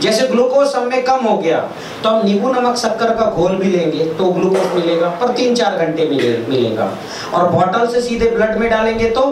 जैसे ग्लूकोज हम में कम हो गया तो हम नींबू नमक शक्कर का घोल भी लेंगे तो ग्लूकोज मिलेगा, पर तीन चार घंटे मिले, मिलेगा। और बॉटल से सीधे ब्लड में डालेंगे तो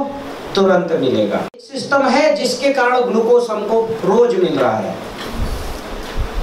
तुरंत मिलेगा। सिस्टम है जिसके कारण ग्लूकोज हमको रोज मिल रहा है।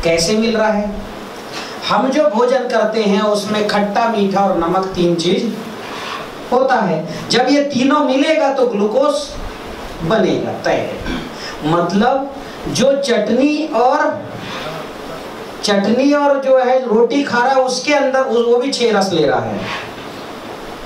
कैसे मिल रहा है? हम जो भोजन करते हैं, उसमें खट्टा मीठा और नमक तीन चीज़ होता है। जब ये तीनों मिलेगा तो ग्लूकोज बनेगा, तय मतलब जो चटनी और चटनी और जो है रोटी खा रहा है, उसके अंदर वो भी छह रस ले रहा है।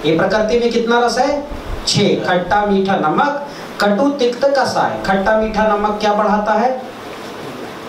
ये प्रकृति में कितना रस है? छह। खट्टा मीठा नमक, कटु तिक्त कसाय। खट्टा मीठा नमक क्या बढ़ाता है?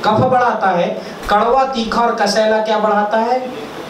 कफ बढ़ाता है। कड़वा तीखा और कसैला क्या बढ़ाता है?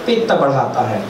पित्त बढ़ाता है।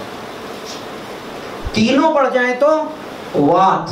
तीनों बढ़ जाए तो वात,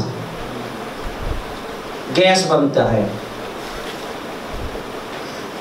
गैस बनता है।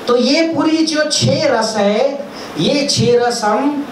तो ये पूरी जो छह रस है, ये छह रस हम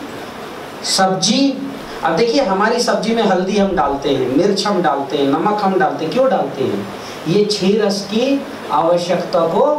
सब्ज़ी, अब देखिए हमारी सब्ज़ी में हल्दी हम डालते हैं, मिर्च हम डालते हैं, नमक हम डालते हैं, क्यों डालते हैं? ये छह रस की आवश्यकता को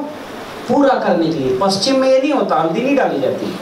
पूरा करने के लिए। पश्चिम में ये नहीं होता, हल्दी नहीं डाली जाती।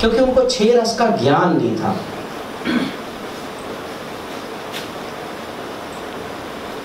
क्योंकि उनको छह रस का ज्ञान नहीं था।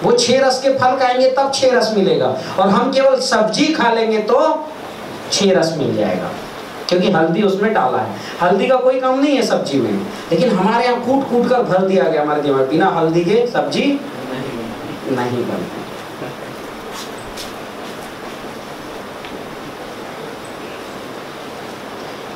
वो छह रस के फल खाएँगे, तब छह रस मिलेगा। और हम केवल सब्ज़ी खा लेंगे तो छह रस मिल जाएगा। क्योंकि हल्दी उसमें डाला है। हल्दी का कोई काम नहीं है सब्ज़ी में। लेकिन हमारे यहाँ कूट कूट कर भर दिया गया हमारे दिमाग बिना हल्दी के सब्ज़ी नहीं बनती।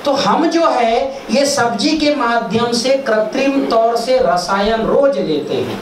तो हम जो है, ये सब्ज़ी के माध्यम से कृत्रिम तौर से रसायन रोज लेते हैं।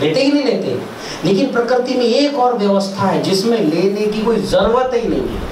लेते ही नहीं लेते। लेकिन प्रकृति में एक और व्यवस्था है जिसमें लेने की कोई ज़रूरत ही नहीं है।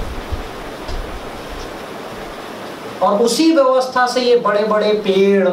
और उसी व्यवस्था से ये बड़े बड़े पेड़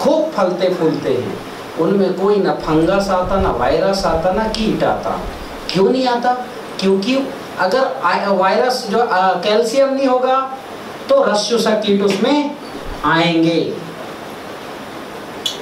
खूब फलते फूलते हैं। उनमें कोई ना फंगस आता, ना वायरस आता, ना कीट आता। क्यों नहीं आता? क्योंकि अगर वायरस जो कैल्शियम नहीं होगा तो रस्युसा कीट उसमें आएँगे।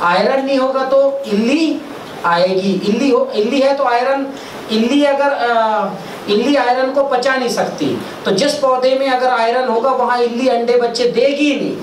आयरन नहीं होगा तो इल्ली आएगी। इल्ली हो, इल्ली है तो आयरन इल्ली अगर इल्ली आयरन को पचा नहीं सकती तो जिस पौधे में अगर आयरन होगा, वहाँ इल्ली अंडे बच्चे देगी नहीं।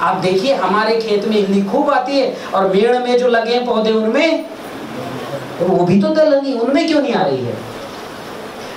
आप देखिए, हमारे खेत में इल्ली खूब आती है, और मेड़ में जो लगे हैं पौधे उनमें वो भी तो दलनी उनमें क्यों नहीं आ रही है?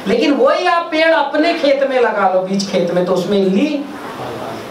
लेकिन वही आप पेड़ अपने खेत में लगा लो, बीच खेत में तो उसमें इल्ली,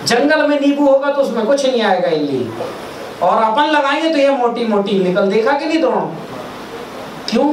जंगल में नींबू होगा तो उसमें कुछ नहीं आएगा इल्ली। और अपन लगाएँगे तो ये मोटी मोटी निकल देखा कि नहीं दोनों? क्यों?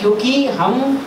क्योंकि हम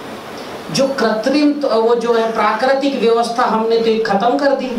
जो कृत्रिम तो वो जो है, प्राकृतिक व्यवस्था हमने तो खत्म कर दी।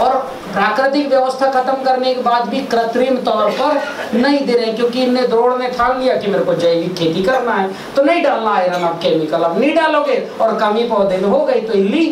और प्राकृतिक व्यवस्था खत्म करने के बाद भी कृत्रिम तौर पर नहीं दे रहे क्योंकि इनने द्रोड़ ने ठान लिया कि मेरे को जैविक खेती करना है। तो नहीं डालना आयरन अब केमिकल अब नहीं डालोगे और कमी पौधे में हो गई तो इली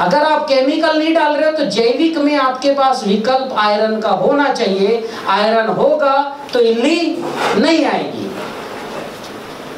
अगर आप केमिकल नहीं डाल रहे हो तो जैविक में आपके पास विकल्प आयरन का होना चाहिए। आयरन होगा तो इल्ली नहीं आएगी।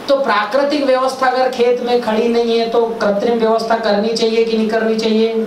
तो प्राकृतिक व्यवस्था अगर खेत में खड़ी नहीं है तो कृत्रिम व्यवस्था करनी चाहिए कि नहीं करनी चाहिए?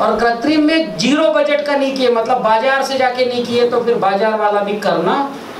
और कृत्रिम में ज़ीरो बजट का नहीं किए मतलब बाज़ार से जाके नहीं किए तो फिर बाज़ार वाला भी करना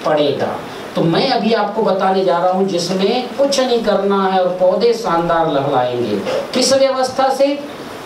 पड़ेगा। तो मैं अभी आपको बताने जा रहा हूँ, जिसमें कुछ नहीं करना है और पौधे शानदार लहलाएँगे किस व्यवस्था से?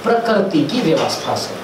प्रकृति की व्यवस्था से।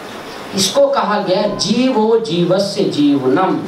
इसको कहा गया जीवो जीवस्य जीवनम।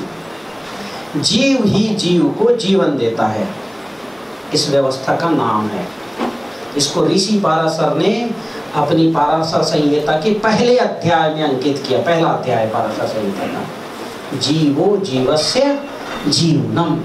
जीव ही जीव को जीवन देता है। इस व्यवस्था का नाम है। इसको ऋषि पाराशर ने अपनी पाराशर संहिता के पहले अध्याय में अंकित किया। पहला अध्याय पाराशर संहिता का। जीवो जीवस्य जीवनम।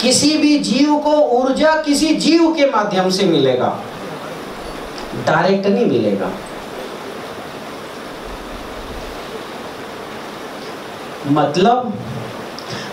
किसी भी जीव को ऊर्जा किसी जीव के माध्यम से मिलेगा। डायरेक्ट नहीं मिलेगा। मतलब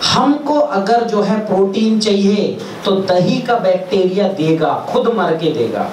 हमको अगर जो है प्रोटीन चाहिए तो दही का बैक्टीरिया देगा, खुद मर के देगा।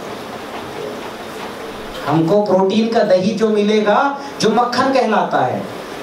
हमको प्रोटीन का दही जो मिलेगा, जो मक्खन कहलाता है,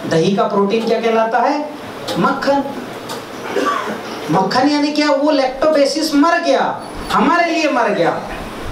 दही का प्रोटीन क्या कहलाता है? मक्खन। मक्खन यानी क्या? वो लैक्टोबेसिस मर गया, हमारे लिए मर गया,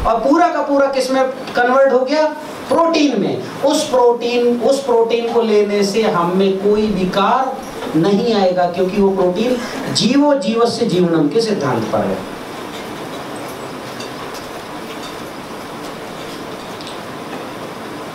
और पूरा का पूरा किसमें कन्वर्ट हो गया? प्रोटीन में। उस प्रोटीन उस प्रोटीन को लेने से हम में कोई विकार नहीं आएगा, क्योंकि वो प्रोटीन जीवो जीव से जीवनम के सिद्धांत पर है।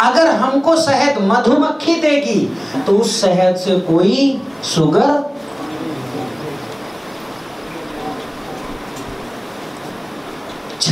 अगर हमको शहद मधुमक्खी देगी तो उस शहद से कोई सुगर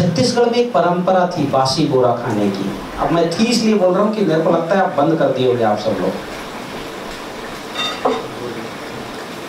छत्तीसगढ़ में एक परंपरा थी बासी बोरा खाने की। अब मैं थी इसलिए बोल रहा हूँ कि मेरे को लगता है आप बंद कर दिए आप सब लोग।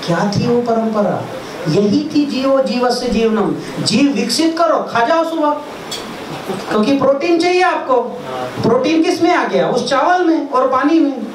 क्या थी वो परंपरा? यही थी जीवो जीव से जीवनम। जीव विकसित करो, खा जाओ सुबह। क्योंकि प्रोटीन चाहिए आपको। प्रोटीन किसमें आ गया? उस चावल में और पानी में।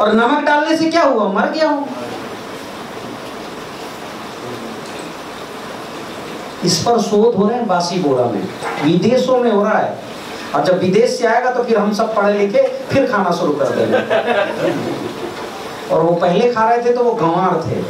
और नमक डालने से क्या हुआ? मर गया हूँ। इस पर शोध हो रहे हैं बासी बोरा में। विदेशों में हो रहा है। और जब विदेश से आएगा तो फिर हम सब पढ़े लिखे फिर खाना शुरू कर देंगे। और वो पहले खा रहे थे तो वो गंवार थे।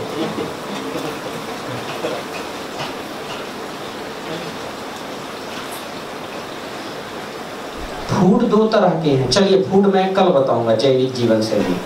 फ़ूड दो तरह के हैं। चलिए फ़ूड मैं कल बताऊँगा जैविक जीवन शैली।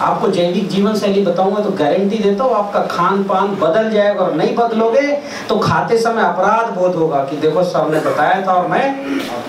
आपको जैविक जीवन शैली बताऊँगा तो गारंटी देता हूँ आपका खान पान बदल जाएगा और नहीं बदलोगे तो खाते समय अपराध बोध होगा कि देखो सर ने बताया था और मैं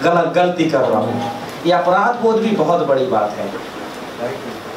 गलत, गलती कर रहा हूँ। ये अपराध बोध भी बहुत बड़ी बात है।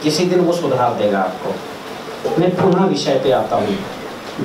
किसी दिन वो सुधार देगा आपको। मैं पुनः विषय पे आता हूँ।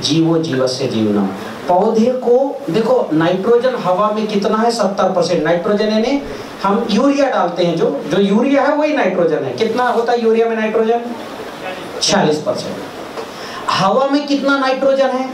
जीवो जीव से जीवना पौधे को देखो नाइट्रोजन हवा में कितना है? सत्तर परसेंट। नाइट्रोजन यानी हम यूरिया डालते हैं जो जो यूरिया है वही नाइट्रोजन है। कितना होता है यूरिया में नाइट्रोजन छियालीस परसेंट। हवा में कितना नाइट्रोजन है?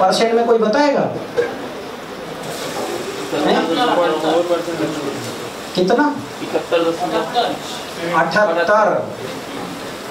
परसेंट में कोई बताएगा? कितना? अठहत्तर।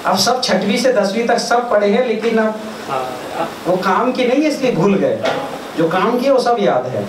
अब सब छठवीं से दसवीं तक सब पढ़े हैं, लेकिन अब वो काम की नहीं है इसलिए भूल गए। जो काम किए, वो सब याद है।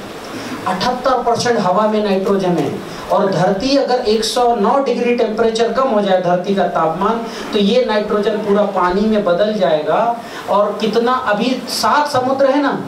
अठहत्तर परसेंट हवा में नाइट्रोजन है और धरती अगर 109 डिग्री टेम्परेचर कम हो जाए धरती का तापमान तो ये नाइट्रोजन पूरा पानी में बदल जाएगा और कितना अभी सात समुद्र है ना,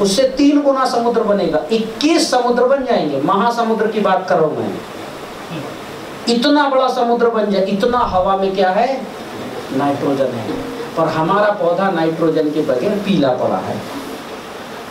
उससे तीन गुना समुद्र बनेगा। 21 समुद्र बन जाएँगे। महासमुद्र की बात कर रहा हूँ मैं। इतना बड़ा समुद्र बन जाए, इतना हवा में क्या है? नाइट्रोजन है। पर हमारा पौधा नाइट्रोजन के बगैर पीला पड़ा है।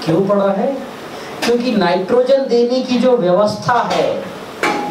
क्यों पड़ा है? क्योंकि नाइट्रोजन देने की जो व्यवस्था है,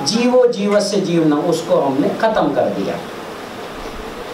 जीवो जीव से जीवना, उसको हमने खत्म कर दिया।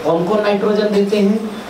कौन कौन नाइट्रोजन देते हैं।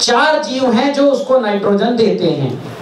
चार जीव हैं जो उसको नाइट्रोजन देते हैं।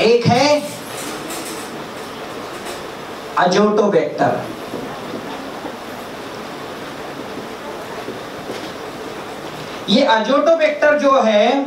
एक है अजोटोबैक्टर ये अजोटोबैक्टर जो है,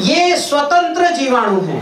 ये स्वतंत्र जीवाणु है।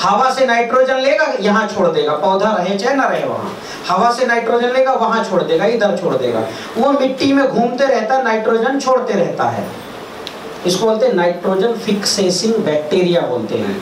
हवा से नाइट्रोजन लेगा, यहाँ छोड़ देगा। पौधा रहे चाहे ना रहे वहाँ। हवा से नाइट्रोजन लेगा, वहाँ छोड़ देगा, इधर छोड़ देगा। वो मिट्टी में घूमते रहता है नाइट्रोजन छोड़ते रहता है। इसको बोलते हैं नाइट्रोजन फिक्सेसिंग बैक्टीरिया बोलते हैं।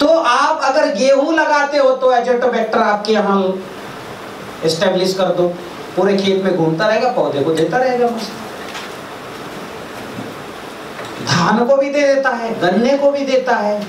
तो आप अगर गेहूँ लगाते हो तो एजोटोबैक्टर आपके यहाँ स्टेब्लिश कर दो। पूरे खेत में घूमता रहेगा, पौधे को देता रहेगा मस्त धान को भी दे देता है, गन्ने को भी देता है।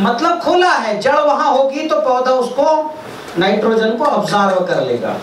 मतलब खुला है, जड़ वहाँ होगी तो पौधा उसको नाइट्रोजन को ऑब्ज़र्व कर लेगा।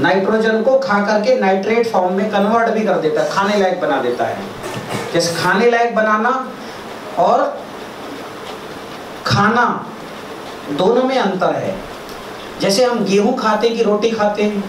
नाइट्रोजन को खा करके नाइट्रेट फॉर्म में कन्वर्ट भी कर देता है, खाने लायक बना देता है। जैसे खाने लायक बनाना और खाना दोनों में अंतर है। जैसे हम गेहूँ खाते कि रोटी खाते हैं?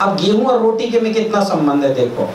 अब गेहूँ और रोटी के में कितना संबंध है देखो।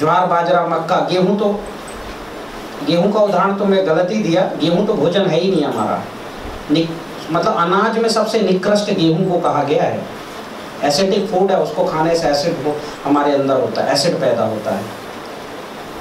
ज्वार, बाजरा, मक्का, गेहूँ तो गेहूँ का उदाहरण तो मैं गलत ही दिया। गेहूँ तो भोजन है ही नहीं हमारा। मतलब अनाज में सबसे निकृष्ट गेहूँ को कहा गया है। एसिडिक फ़ूड है, उसको खाने से एसिड हमारे अंदर होता है एसिड पैदा होता है।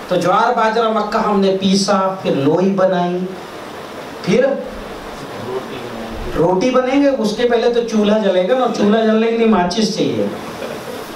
तो ज्वार, बाजरा, मक्का हमने पीसा, फिर लोई बनाई। फिर रोटी बनेंगे उसके पहले तो चूल्हा जलेगा ना चूल्हा जलने के लिए माचिस चाहिए।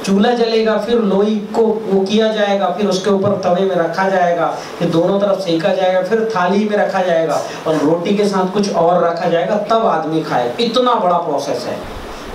चूल्हा जलेगा फिर लोई को वो किया जाएगा फिर उसके ऊपर तवे में रखा जाएगा फिर दोनों तरफ़ सेका जाएगा फिर थाली में रखा जाएगा और रोटी के साथ कुछ और रखा जाएगा तब आदमी खाए। इतना बड़ा प्रोसेस है।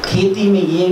खेती में ये,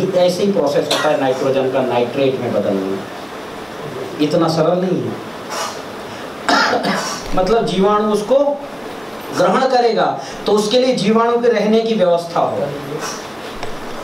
ये ऐसे ही प्रोसेस होता है नाइट्रोजन का नाइट्रेट में बदलना। इतना सरल नहीं है। मतलब जीवाणु उसको ग्रहण करेगा तो उसके लिए जीवाणु के रहने की व्यवस्था हो।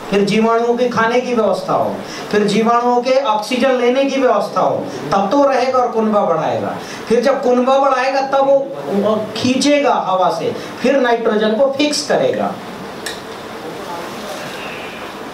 फिर जीवाणुओं की खाने की व्यवस्था हो। फिर जीवाणुओं के ऑक्सीजन लेने की व्यवस्था हो। तब तो रहेगा और कुनबा बढ़ाएगा। फिर जब कुनबा बढ़ाएगा, तब वो खींचेगा हवा से। फिर नाइट्रोजन को फिक्स करेगा।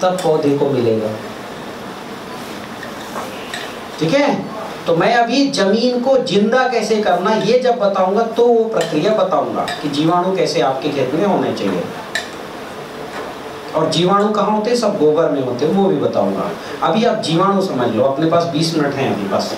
तब पौधे को मिलेगा। ठीक है? तो मैं अभी ज़मीन को ज़िंदा कैसे करना, ये जब बताऊँगा तो वो प्रक्रिया बताऊँगा कि जीवाणु कैसे आपके खेत में होने चाहिए। और जीवाणु कहाँ होते सब गोबर में होते वो भी बताऊँगा। अभी आप जीवाणु समझ लो, अपने पास 20 मिनट हैं अभी बस।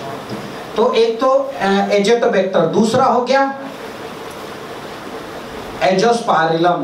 तो एक तो एजेटोबैक्टर दूसरा हो गया एजोस्पारिलम।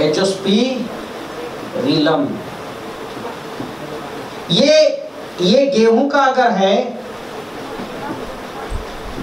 एजोस्पीरिलम। ये ये गेहूँ का अगर है,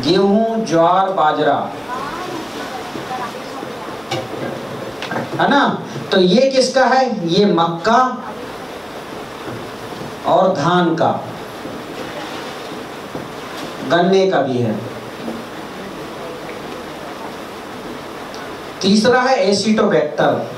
गेहूँ, ज्वार, बाजरा, है ना? तो ये किसका है? ये मक्का और धान का। गन्ने का भी है। तीसरा है एसिटोबैक्टर।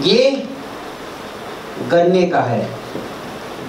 ये गन्ने का है।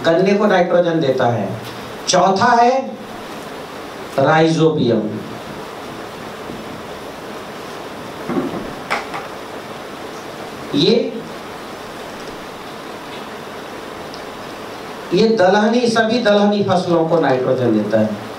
गन्ने को नाइट्रोजन देता है। चौथा है राइजोबियम। ये ये दलहनी, सभी दलहनी फ़सलों को नाइट्रोजन देता है।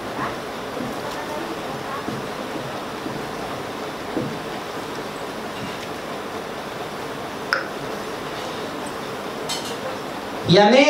यानी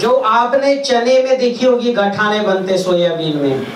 जो आपने चने में देखी होगी, गठाने बनते सोयाबीन में।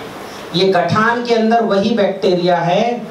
ये गठान के अंदर वही बैक्टीरिया है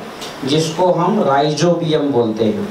जिसको हम राइजोबियम बोलते हैं।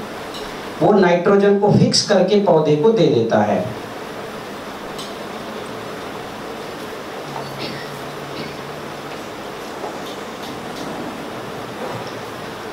वो नाइट्रोजन को फिक्स करके पौधे को दे देता है।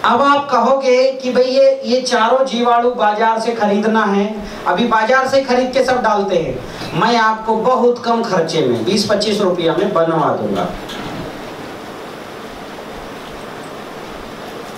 अब आप कहोगे कि भाई ये ये चारों जीवाणु बाज़ार से खरीदना है। अभी बाज़ार से खरीद के सब डालते हैं। मैं आपको बहुत कम खर्चे में 20-25 रुपया में बनवा दूँगा।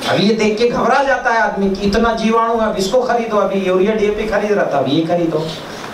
अभी ये देख के घबरा जाता है आदमी कि इतना जीवाणु है, अब इसको खरीदो, अभी यूरिया डीएपी खरीद रहा था अभी ये खरीदो।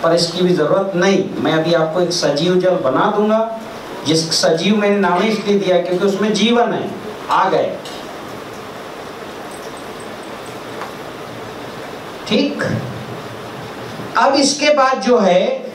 पर इसकी भी ज़रूरत नहीं। मैं अभी आपको एक सजीव जल बना दूँगा, जिस सजीव मैंने नाम इसलिए दिया क्योंकि उसमें जीवन है, आ गए। ठीक? अब इसके बाद जो है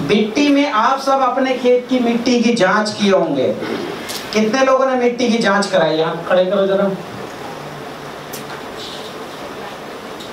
मिट्टी में आप सब अपने खेत की मिट्टी की जाँच किए होंगे। कितने लोगों ने मिट्टी की जाँच कराई? यहाँ खड़े करो जरा।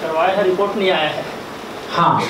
करवाया है रिपोर्ट नहीं आया है। हाँ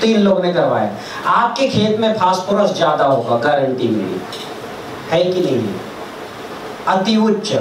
तीन लोग ने करवाया। आपके खेत में फास्फोरस ज़्यादा होगा गारंटी मेरी। है कि नहीं? अति उच्च।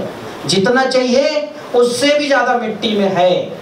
जितना चाहिए उससे भी ज़्यादा मिट्टी में है।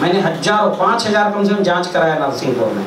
मैंने हज़ारों पाँच हज़ार कम से कम जाँच कराया नरसिंहपुर में।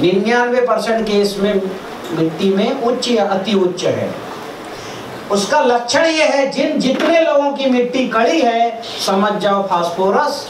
निन्यानवे परसेंट केस में मिट्टी में उच्च या अति उच्च है। उसका लक्षण ये है, जिन जितने लोगों की मिट्टी कड़ी है, समझ जाओ फास्फोरस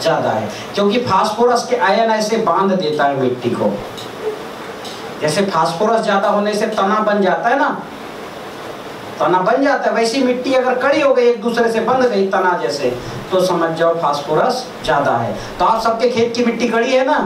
ज़्यादा है। क्योंकि फास्फोरस के आयन ऐसे बाँध देता है मिट्टी को। जैसे फास्फोरस ज़्यादा होने से तना बन जाता है ना तना बन जाता है। वैसी मिट्टी अगर कड़ी हो गई, एक दूसरे से बंध गई तना जैसे तो समझ जाओ फास्फोरस ज़्यादा है। तो आप सबके खेत की मिट्टी कड़ी है ना?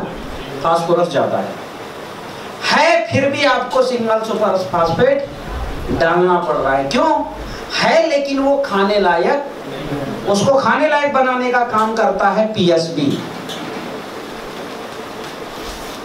फास्फोरस ज़्यादा है। है, फिर भी आपको सिंगल सुपर फास्फेट डालना पड़ रहा है। क्यों? है, लेकिन वो खाने लायक उसको खाने लायक बनाने का काम करता है पीएसबी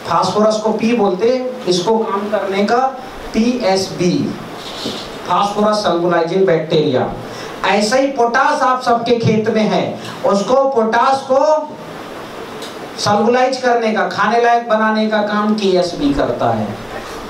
फास्फोरस को पी बोलते इसको काम करने का पीएसबी फास्फोरस सल्बुलाइजिंग बैक्टीरिया। ऐसा ही पोटास आप सबके खेत में है। उसको, पोटास को सल्बुलाइज करने का, खाने लायक बनाने का काम केएसबी करता है।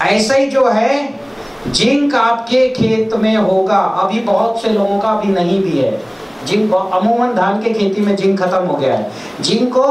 ऐसा ही जो है, जिंक आपके खेत में होगा। अभी बहुत से लोगों का अभी नहीं भी है। जिंक अमूमन धान के खेती में जिंक खत्म हो गया है। जिंक को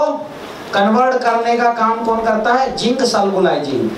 कन्वर्ट करने का काम कौन करता है? जिंक सल्बुलाइजिंग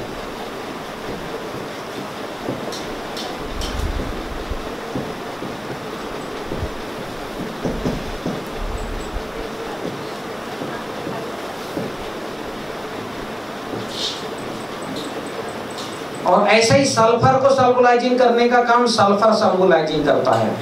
और ऐसा ही सल्फ़र को सल्फोलाइजिंग करने का काम सल्फ़र सल्फोलाइजिंग करता है।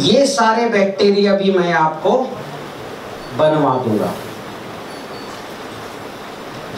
ये सारे बैक्टीरिया भी मैं आपको बनवा दूँगा।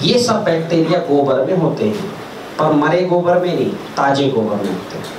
ये सब बैक्टीरिया गोबर में होते हैं। पर मरे गोबर में नहीं, ताजे गोबर में होते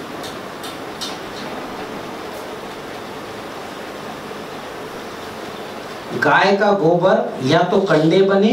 गाय का गोबर या तो कंडे बने,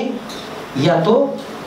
या तो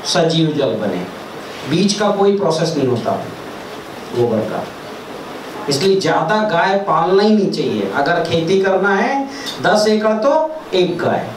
सजीव जल बने। बीज का कोई प्रोसेस नहीं होता गोबर का। इसलिए ज़्यादा गाय पालना ही नहीं चाहिए। अगर खेती करना है, दस एकड़ तो एक गाय।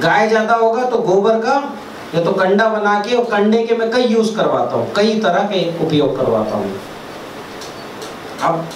गाय ज़्यादा होगा तो गोबर का या तो कंडा बना के और कंडे के मैं कई यूज़ करवाता हूँ कई तरह के उपयोग करवाता हूँ। अब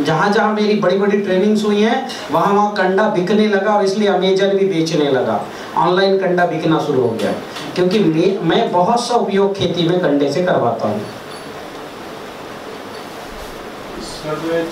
जहाँ जहाँ मेरी बड़ी बड़ी ट्रेनिंग्स हुई हैं वहाँ वहाँ कंडा बिकने लगा और इसलिए अमेजन भी बेचने लगा। ऑनलाइन कंडा बिकना शुरू हो गया। क्योंकि मैं, बहुत सा उपयोग खेती में कंडे से करवाता हूँ।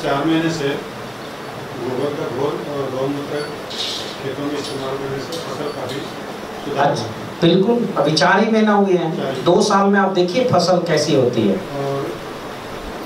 चार महीने से गोबर का घोल और गौमूत्र खेतों में इस्तेमाल करने से फ़सल काफ़ी सुधार अच्छा। बिल्कुल अभी चार ही महीना हुए हैं। दो साल में आप देखिए फ़सल कैसी होती है।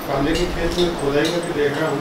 और के खेत में खोदाई करके देख रहा हूँ।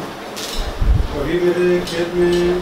कभी मेरे खेत में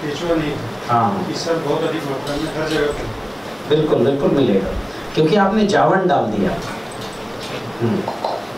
केचुआ नहीं था हाँ। इस साल बहुत अधिक मात्रा में हर जगह पर बिल्कुल बिल्कुल मिलेगा। क्योंकि आपने जावन डाल दिया। हम्म,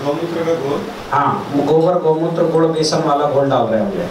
गौमूत्र का घोल। हाँ गोबर गौमूत्र गुड़ बेसन वाला घोल डाल रहे होंगे।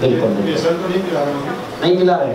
बिल्कुल बेसन तो नहीं मिला रहा हूँ नहीं मिला रहे।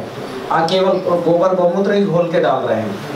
हाँ केवल गोबर गौमूत्र ही घोल के डाल रहे हैं।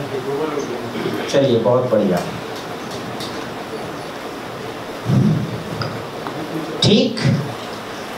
चलिए बहुत बढ़िया। ठीक।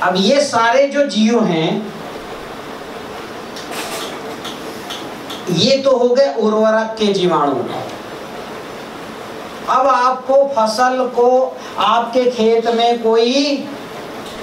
अब ये सारे जो जीव हैं, ये तो हो गए उर्वरक के जीवाणु। अब आपको फ़सल को आपके खेत में कोई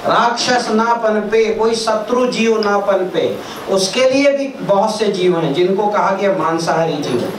राक्षस ना पनपे, कोई शत्रु जीव ना पनपे, उसके लिए भी बहुत से जीव हैं, जिनको कहा गया मांसाहारी जीव।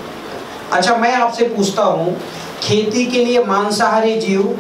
अच्छा मैं आपसे पूछता हूँ, खेती के लिए मांसाहारी जीव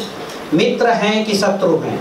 मित्र हैं कि शत्रु हैं?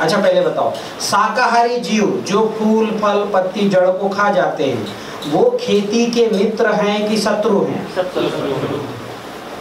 अच्छा पहले बताओ, शाकाहारी जीव जो फूल, फल, पत्ती, जड़ को खा जाते हैं, वो खेती के मित्र हैं कि शत्रु हैं?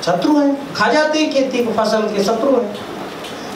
शत्रु हैं। खा जाते हैं खेती को, फ़सल के शत्रु हैं।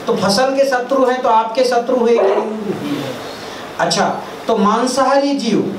तो फ़सल के शत्रु हैं तो आपके शत्रु हुए अच्छा तो मांसाहारी जीव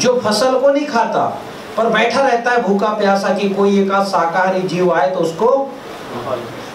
जो फ़सल को नहीं खाता पर बैठा रहता है भूखा प्यासा कि कोई एक आध शाकाहारी जीव आए तो उसको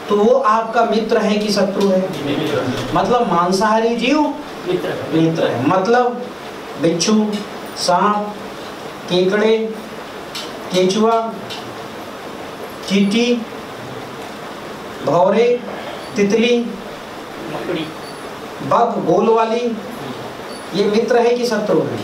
तो वो आपका मित्र है कि शत्रु है? मतलब मांसाहारी जीव मित्र मित्र है। मतलब बिच्छू सांप केकड़े केचुआ चींटी भौरे तितली मकड़ी। बग गोल वाली ये मित्र है कि शत्रु है।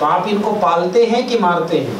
तो आप इनको पालते हैं कि मारते हैं?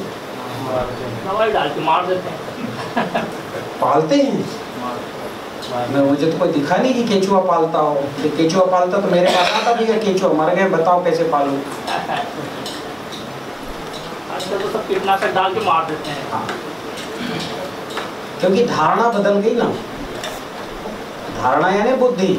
मार देते हैं। पालते हैं? मैं मुझे तो कोई दिखा नहीं कि केचुआ पालता हो। कि केचुआ पालता तो मेरे पास आता भी है केचुआ। मर गए बताओ कैसे पालू? आजकल तो सब कीटनाशक डाल के मार देते हैं। हाँ। क्योंकि धारणा बदल गई ना। धारणा यानी बुद्धि।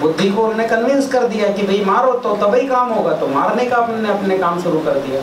बुद्धि को उन्होंने कन्विंस कर दिया कि भाई मारो तो तभी काम होगा तो मारने का अपने अपने काम शुरू कर दिया।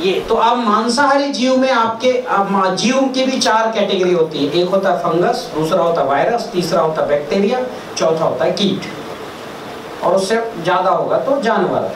ये तो अब मांसाहारी जीव में आपके मा- जीव की भी चार कैटेगरी होती है। एक होता है फंगस दूसरा होता वायरस तीसरा होता बैक्टीरिया चौथा होता है कीट। और उससे ज़्यादा होगा तो जानवर,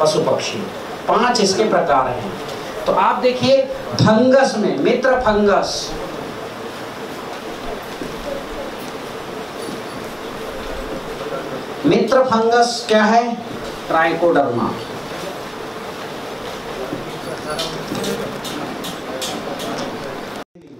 पशु पक्षी। पाँच इसके प्रकार हैं। तो आप देखिए फंगस में, मित्र फंगस मित्र फंगस क्या है? ट्राइकोडर्मा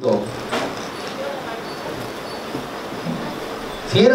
दो फिर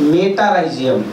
मेटाराइजियम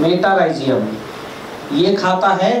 मेटाराइजियम ये खाता है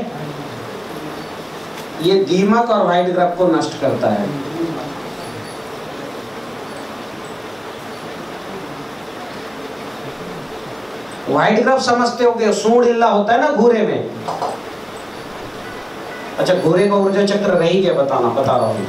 ये दीमक और व्हाइट ग्रब को नष्ट करता है। व्हाइट ग्रफ समझते हो सूढ़ इल्ला होता है ना घूरे में? अच्छा घूरे का ऊर्जा चक्र रही क्या बताना, बता रहा हूँ।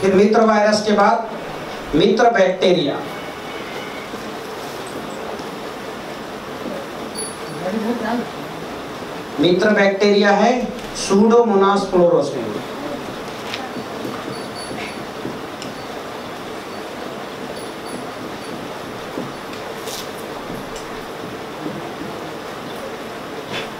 फिर मित्र वायरस के बाद मित्र बैक्टीरिया। मित्र बैक्टीरिया है सूडोमोनास फ्लोरोसिस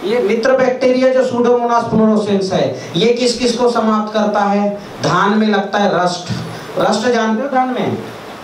ये मित्र बैक्टीरिया जो सूडोमोनास फ्लोरोसेंस है, ये किस किस को समाप्त करता है? धान में लगता है रस्ट। रस्ट जानते हो धान में?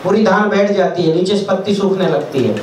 पूरी धान बैठ जाती है, नीचे पत्ती सूखने लगती है।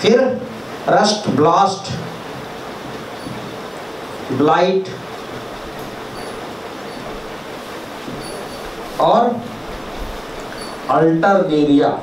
फिर रस्ट ब्लास्ट। ब्लाइट और अल्टरनेरिया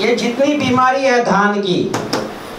ये जितनी बीमारी है धान की,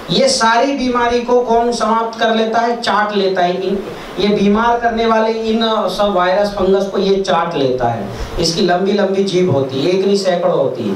ये सारी बीमारी को कौन समाप्त कर लेता है? चाट लेता है इन, ये बीमार करने वाले इन सब वायरस फंगस को ये चाट लेता है। इसकी लंबी लंबी जीभ होती है, एक नहीं सैकड़ों होती है।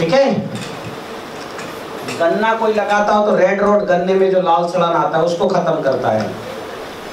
ठीक है? गन्ना कोई लगाता हो तो रेड रोड गन्ने में जो लाल सड़न आता है, उसको खत्म करता है।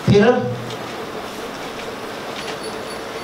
फिर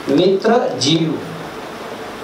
मित्र जीव।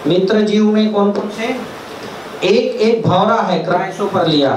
मित्र जीव में कौन कौन से? एक एक भौरा है, क्राइसो पर लिया।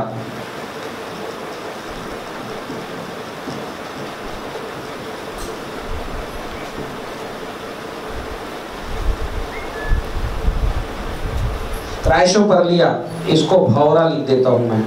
क्राइसो पर लिया, इसको भौरा लिख देता हूँ मैं।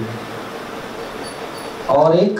और एक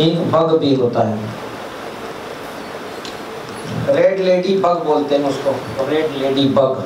एक बग भी होता है। रेड लेडी बग बोलते हैं उसको रेड लेडी बग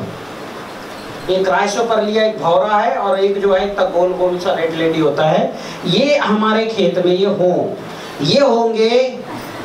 एक राइसो पर लिया एक भौरा है और एक जो है एक गोल गोल सा रेड लेडी होता है। ये हमारे खेत में ये हो। ये होंगे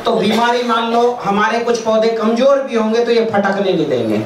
तो बीमारी मान लो, हमारे कुछ पौधे कमज़ोर भी होंगे तो ये फटकने नहीं देंगे।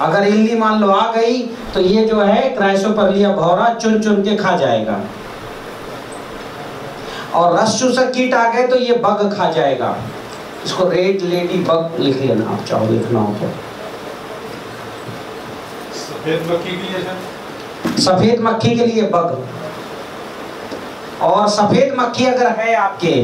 अगर इल्ली मान लो आ गई तो ये जो है क्राइसो पर लिया भौरा चुन चुन के खा जाएगा। और रस चूसक कीट आ गए तो ये बग खा जाएगा। इसको रेड लेडी बग लिख लेना, आप चाहो लिखना हो तो। सफ़ेद मक्खी के लिए बग। और सफ़ेद मक्खी अगर है आपके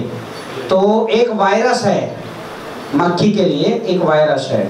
तो एक वायरस है। मक्खी के लिए एक वायरस है।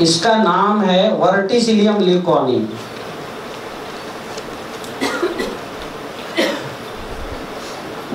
इसका नाम है वर्टिसिलियम ल्यूकोनी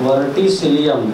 वर्टिसिलियम।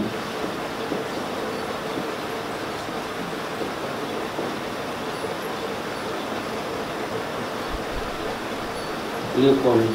ल्यूकोनी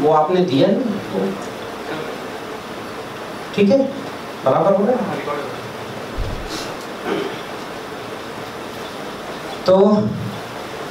वो आपने दिया ठीक है, बराबर हो है? तो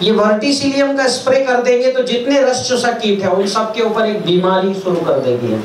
ये वर्टिसिलियम का स्प्रे कर देंगे तो जितने रस चूसक कीट है, उन सब के ऊपर एक बीमारी शुरू कर देगी।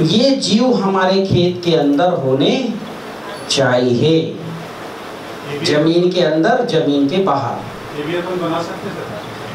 ये जीव हमारे खेत के अंदर होने चाहिए। ज़मीन के अंदर, ज़मीन के बाहर।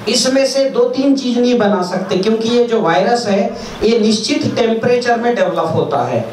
इसमें से दो तीन चीज़ नहीं बना सकते, क्योंकि ये जो वायरस है, ये निश्चित टेम्परेचर में डेवलप होता है।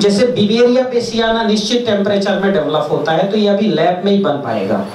जैसे बिबेरिया पेसियाना निश्चित टेम्परेचर में डेवलप होता है तो ये अभी लैब में ही बन पाएगा।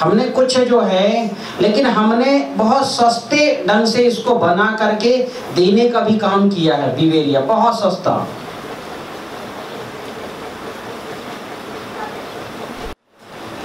हमने कुछ जो है, लेकिन हमने बहुत सस्ते ढंग से इसको बना करके देने का भी काम किया है, बिवेरिया, बहुत सस्ता।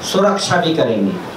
सुरक्षा भी करेंगे।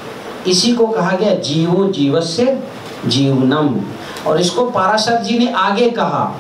इसी को कहा गया जीवो जीवस्य जीवनम। और इसको पाराशर जी ने आगे कहा,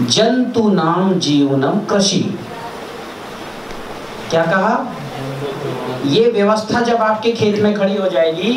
जंतु नाम जीवनम कृषि। क्या कहा? ये व्यवस्था जब आपके खेत में खड़ी हो जाएगी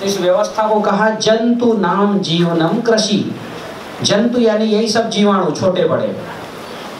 तो इस व्यवस्था को कहा जंतु नाम जीवनम कृषि। जंतु यानी यही सब जीवाणु छोटे बड़े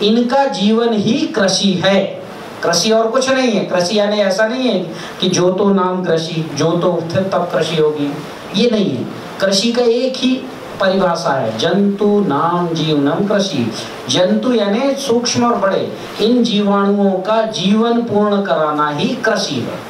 इनका जीवन ही कृषि है। कृषि और कुछ नहीं है। कृषि यानी ऐसा नहीं है कि जो तो नाम कृषि, जो तो तब कृषि होगी। ये नहीं है। कृषि का एक ही परिभाषा है। जंतु नाम जीवनम कृषि। जंतु यानी सूक्ष्म और बड़े। इन जीवाणुओं का जीवन पूर्ण कराना ही कृषि है।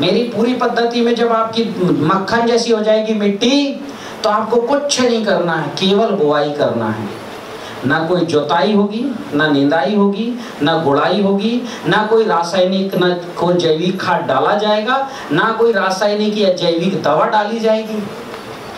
मेरी पूरी पद्धति में जब आपकी मक्खन जैसी हो जाएगी मिट्टी तो आपको कुछ नहीं करना है, केवल बुआई करना है। ना कोई जोताई होगी, ना निंदाई होगी, ना गुड़ाई होगी, ना कोई रासायनिक, ना कोई जैविक खाद डाला जाएगा, ना कोई रासायनिक या जैविक दवा डाली जाएगी।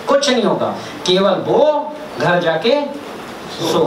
कुछ नहीं होगा, केवल वो घर जाके सो।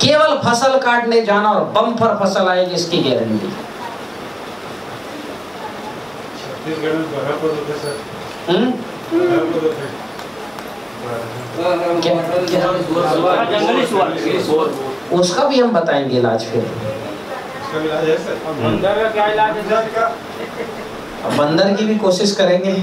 केवल फ़सल काटने जाना और बम्पर फ़सल आएगी इसकी गारंटी। उसका भी हम बताएँगे इलाज फिर। बंदर की भी कोशिश करेंगे।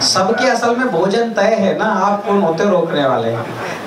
सबके असल में भोजन तय है ना, आप कौन होते रोकने वाले?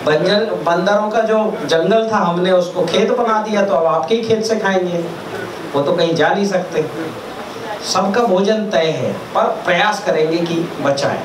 बंजर, बंदरों का जो जंगल था हमने, उसको खेत बना दिया तो अब आपके ही खेत से खाएँगे। वो तो कहीं जा नहीं सकते। सबका भोजन तय है पर प्रयास करेंगे कि बचाएँ।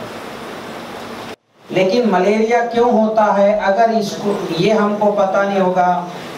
लेकिन मलेरिया क्यों होता है? अगर इसको ये हमको पता नहीं होगा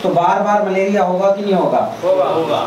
तो बार बार मलेरिया होगा कि नहीं होगा? होगा। होगा।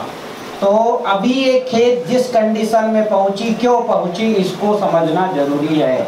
तो अभी ये खेत जिस कंडीशन में पहुँची क्यों पहुँची इसको समझना ज़रूरी है।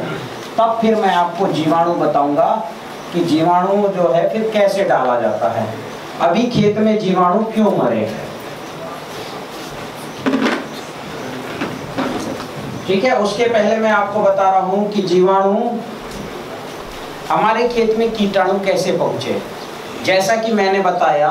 तब फिर मैं आपको जीवाणु बताऊँगा कि जीवाणु जो है फिर कैसे डाला जाता है। अभी खेत में जीवाणु क्यों मरे ठीक है, उसके पहले मैं आपको बता रहा हूँ कि जीवाणु हमारे खेत में कीटाणु कैसे पहुँचे। जैसा कि मैंने बताया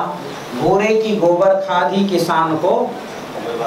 घोड़े की गोबर खाद ही किसान को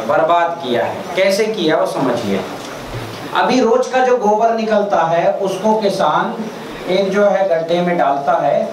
बर्बाद किया है। कैसे किया, वो समझिए। अभी रोज का जो गोबर निकलता है, उसको किसान एक जो है गड्ढे में डालता है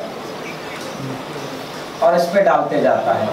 और इस पे डालते जाता है।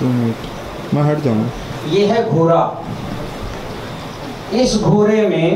दो मिनट। मैं हट जाऊँ? ये है घोड़ा। इस घोड़े में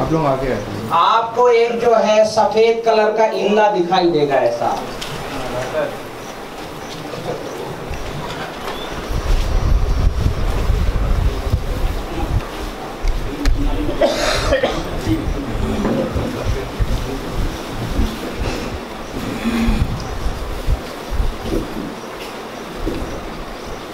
आप लोग आगे आपको एक जो है सफ़ेद कलर का इल्ला दिखाई देगा ऐसा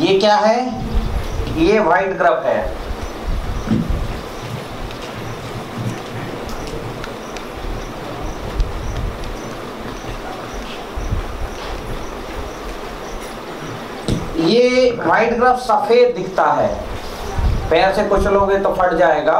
ये क्या है? ये व्हाइट ग्रफ है। ये व्हाइट ग्रफ सफ़ेद दिखता है। पैर से कुछ लोगे तो फट जाएगा।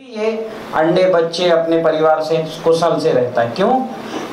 ये अंडे बच्चे अपने परिवार से, कुशल से रहता है। क्यों?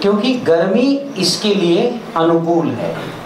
क्योंकि गर्मी इसके लिए अनुकूल है।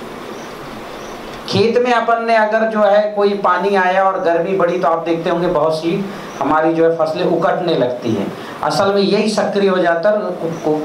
खेत में अपन ने अगर जो है कोई पानी आया और गर्मी बढ़ी तो आप देखते होंगे बहुत सी हमारी जो है फ़सलें उकटने लगती हैं। असल में यही सक्रिय हो जाता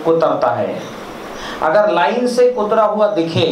कुतरता है। अगर लाइन से कुतरा हुआ दिखे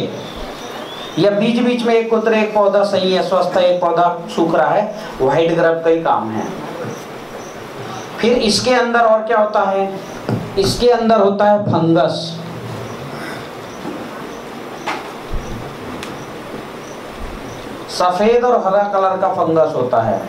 या बीच बीच में एक कुतरे, एक पौधा सही है, स्वस्थ है, एक पौधा सूख रहा है व्हाइट ग्रब का ही काम है। फिर इसके अंदर और क्या होता है? इसके अंदर होता है फंगस। सफ़ेद और हरा कलर का फंगस होता है।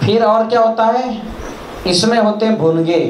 फिर और क्या होता है? इसमें होते भुनगे।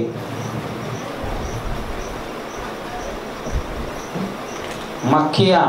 मक्खियाँ।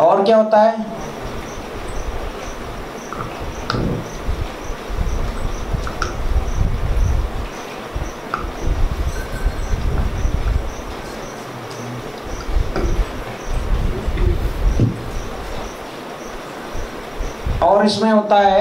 और क्या होता है? और इसमें होता है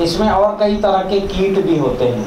इसमें और कई तरह के कीट भी होते हैं।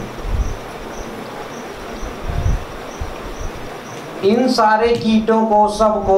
इन सारे कीटों को सबको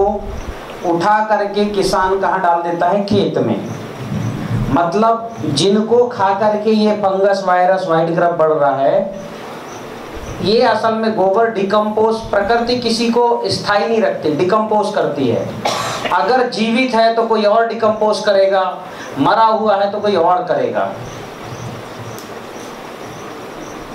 उठा करके किसान कहाँ डाल देता है? खेत में। मतलब जिनको खा करके ये फंगस, वायरस व्हाइट ग्रब बढ़ रहा है ये असल में गोबर डिकम्पोज प्रकृति किसी को स्थायी नहीं रखती डिकम्पोज करती है। अगर जीवित है तो कोई और डिकम्पोज करेगा, मरा हुआ है तो कोई और करेगा।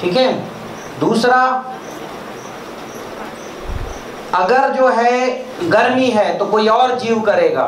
ठीक है? दूसरा, अगर जो है गर्मी है तो कोई और जीव करेगा।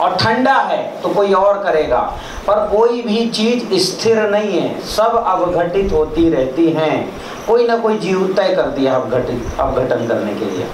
और ठंडा है तो कोई और करेगा। पर कोई भी चीज़ स्थिर नहीं है। सब अवघटित होती रहती हैं। कोई ना कोई जीव तय कर दिया अवघटित अवघटन करने के लिए।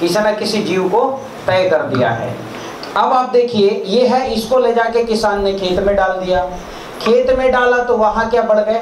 किसी न किसी जीव को तय कर दिया है। अब आप देखिए ये है इसको ले जाके किसान ने खेत में डाल दिया। खेत में डाला तो वहाँ क्या बढ़ गए?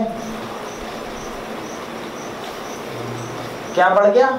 क्या बढ़ गया?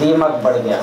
दीमक। बढ़ गया।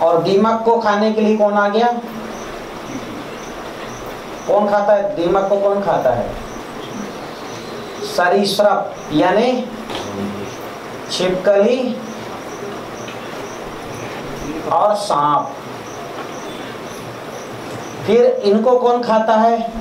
और दीमक को खाने के लिए कौन आ गया? कौन खाता है? दीमक को कौन खाता है? सरीसृप यानी छिपकली और सांप। फिर इनको कौन खाता है?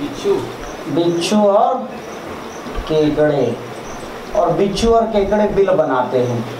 बिच्छू। बिच्छू और केकड़े। और बिच्छू और केकड़े बिल बनाते हैं।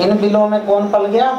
इन बिलों में कौन पल गया?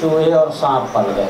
चूहे और सांप पल गए।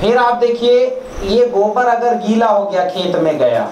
फिर आप देखिए ये गोबर अगर गीला हो गया खेत में गया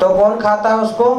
तो कौन खाता है उसको?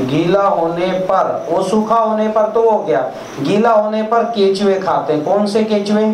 गीला होने पर वो सूखा होने पर तो हो गया। गीला होने पर केचुए खाते हैं। कौन से केचुए?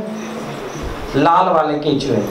लाल वाले केचुए।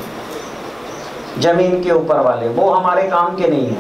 ज़मीन के ऊपर वाले वो हमारे काम के नहीं है।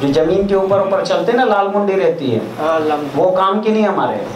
जो ज़मीन के ऊपर ऊपर चलते ना लाल मुंडी रहती है। हाँ वो काम के नहीं हमारे।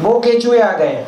वो केचुए आ गए।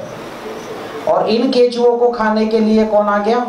और इन केचुओं को खाने के लिए कौन आ गया?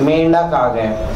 मेंढक आ गए।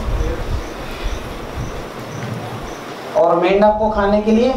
और मेंढक को खाने के लिए?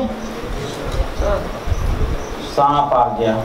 सांप आ गया।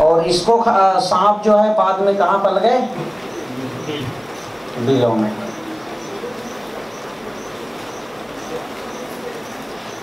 और इसको सांप जो है बाद में कहाँ पल गए बिलों में।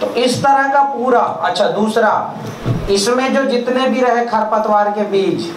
तो इस तरह का पूरा अच्छा दूसरा, इसमें जो जितने भी रहे खरपतवार के बीज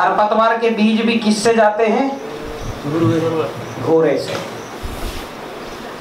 खरपतवार के बीज भी किससे जाते हैं? घोड़े से।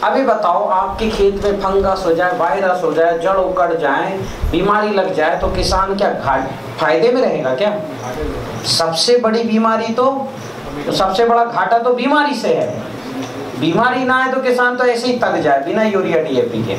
अभी बताओ आपके खेत में फंगस हो जाए वायरस हो जाए जड़ उकड़ जाए बीमारी लग जाए तो किसान क्या घाट फ़ायदे में रहेगा क्या? सबसे बड़ी बीमारी तो, तो सबसे बड़ा घाटा तो बीमारी से है। बीमारी ना है तो किसान तो ऐसे ही तक जाए बिना यूरिया डीएपी के।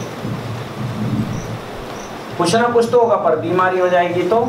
कुछ ना कुछ तो होगा पर बीमारी हो जाएगी तो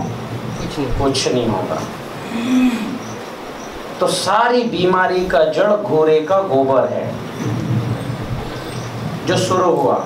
कुछ नहीं होगा। तो सारी बीमारी का जड़ घोड़े का गोबर है। जो शुरू हुआ।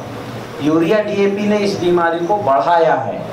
यूरिया डीएपी ने इस बीमारी को बढ़ाया है।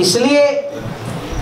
इसलिए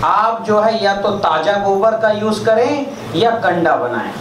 आप जो है या तो ताज़ा गोबर का यूज़ करें या कंडा बनाएँ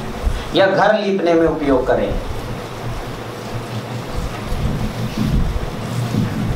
या घर लीपने में उपयोग करें।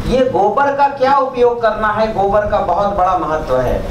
ये गोबर का क्या उपयोग करना है? गोबर का बहुत बड़ा महत्व है।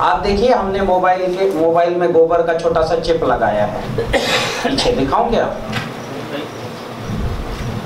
आप देखिए, हमने मोबाइल के मोबाइल में गोबर का छोटा सा चिप लगाया है। पीछे दिखाऊँ क्या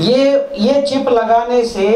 ये ये चिप लगाने से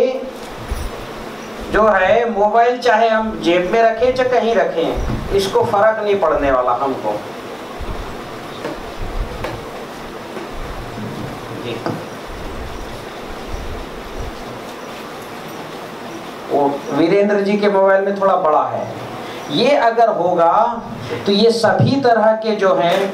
जो है, मोबाइल चाहे हम जेब में रखें चाहे कहीं रखें, इसको फ़र्क नहीं पड़ने वाला हमको। वो वीरेंद्र जी के मोबाइल में थोड़ा बड़ा है। ये अगर होगा तो ये सभी तरह के जो हैं,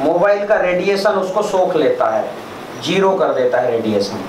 मोबाइल का रेडिएशन उसको सोख लेता है, ज़ीरो कर देता है रेडिएशन।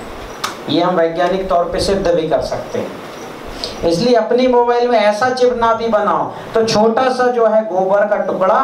ये हम वैज्ञानिक तौर पे सिद्ध भी कर सकते हैं। इसलिए अपनी मोबाइल में ऐसा चिप ना भी बनाओ तो छोटा सा जो है गोबर का टुकड़ा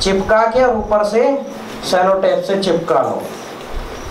चिपका के और ऊपर से सेलो टेप से चिपका लो।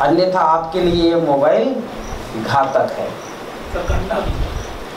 अन्यथा आपके लिए ये मोबाइल घातक है। कंडा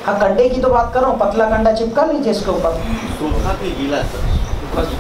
हाँ। कंडे की तो बात करो पतला कंडा चिपका लीजिए इसके ऊपर। सूखा की गीला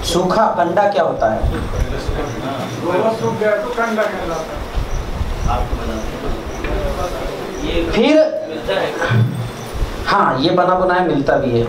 सूखा कंडा क्या होता है? गोबर सूख गया तो कंडा कहलाता है। आपको बताते ये फिर हाँ। ये बना बनाया मिलता भी है।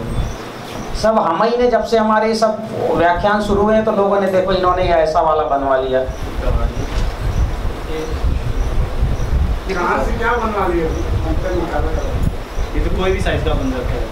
सब हम ही ने जब से हमारे सब व्याख्यान शुरू हुए तो लोगों ने देखो इन्होंने ऐसा वाला बनवा लिया। कहाँ से क्या बनवा लिए? ये तो कोई भी साइज़ का बन रखा है।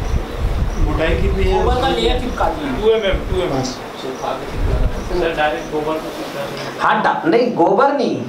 मोटाई कितनी है? गोबर का लेयर चिपका दिए two M M two M M के दिया। सर डायरेक्ट गोबर को चिपका हाँ डा- नहीं गोबर नहीं।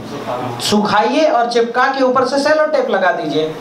सुखाइए और चिपका के ऊपर से सेलो टेप लगा दीजिए।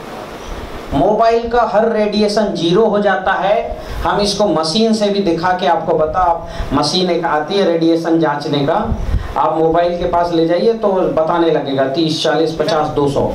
मोबाइल का हर रेडिएशन ज़ीरो हो जाता है। हम इसको मशीन से भी दिखा के आपको बता आप मशीन एक आती है रेडिएशन जांचने का। आप मोबाइल के पास ले जाइए तो बताने लगेगा, तीस, चालीस, पचास, दो सौ।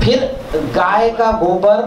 फिर गाय का गोबर,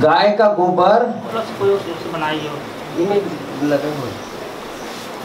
गाय का गोबर,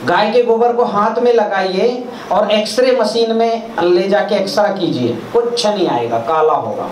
गाय के गोबर को हाथ में लगाइए और एक्सरे मशीन में ले जाके एक्सरा कीजिए, कुछ नहीं आएगा, काला होगा।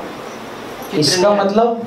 इसका मतलब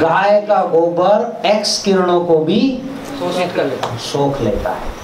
गाय का गोबर एक्स किरणों को भी शोषित कर लेता सोख लेता है।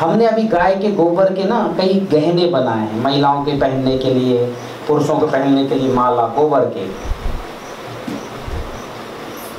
हमने अभी गाय के गोबर के ना कई गहने बनाए हैं महिलाओं के पहनने के लिए पुरुषों के पहनने के लिए माला गोबर के।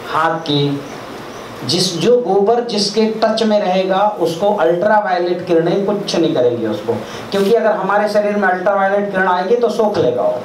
हाथ के जिस जो गोबर जिसके टच में रहेगा उसको अल्ट्रा वायलेट किरणें कुछ नहीं करेंगी उसको। क्योंकि अगर हमारे शरीर में अल्ट्रा वायलेट किरण आएगी तो सोख लेगा वो।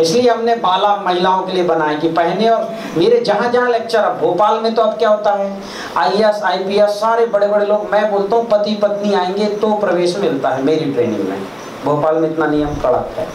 इसलिए हमने बाला महिलाओं के लिए बनाए कि पहने और मेरे जहाँ जहाँ लेक्चर अब भोपाल में तो अब क्या होता है? I S I P S सारे बड़े बड़े लोग, मैं बोलता हूँ पति पत्नी आएँगे तो प्रवेश मिलता है मेरी ट्रेनिंग में। भोपाल में इतना नियम कड़क है।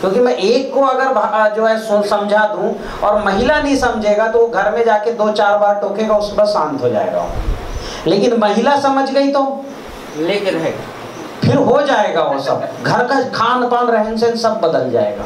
क्योंकि मैं एक को अगर जो है समझा दूँ और महिला नहीं समझेगा तो वो घर में जाके दो चार बार टोकेगा उसके बाद शांत हो जाएगा लेकिन महिला समझ गई तो? लेके रहेगा। फिर हो जाएगा वो सब। घर का खान पान रहन सहन सब बदल जाएगा।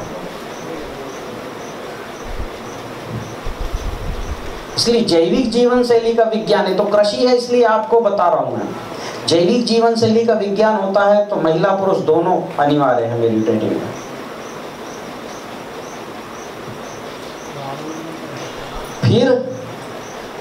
इसलिए जैविक जीवन शैली का विज्ञान है तो कृषि है, इसलिए आपको बता रहा हूँ मैं। जैविक जीवन शैली का विज्ञान होता है तो महिला पुरुष दोनों अनिवार्य है मेरी ट्रेनिंग में। फिर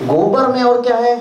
गोबर में और क्या है?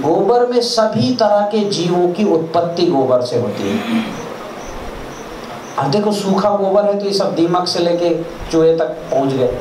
गोबर में सभी तरह के जीवों की उत्पत्ति गोबर से होती है। अब देखो, सूखा गोबर है तो ये सब दीमक से लेके चूहे तक पहुँच गए।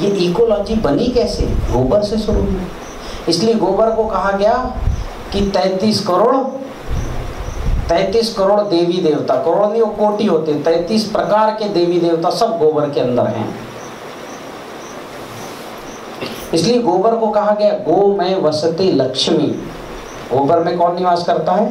ये इकोलॉजी बनी कैसे? गोबर से शुरू हुई। इसलिए गोबर को कहा गया कि 33 करोड़ 33 करोड़ देवी देवता, करोड़ नहीं वो कोटि होते 33 प्रकार के देवी देवता सब गोबर के अंदर हैं। इसलिए गोबर को कहा गया गो में वसते लक्ष्मी। गोबर में कौन निवास करता है?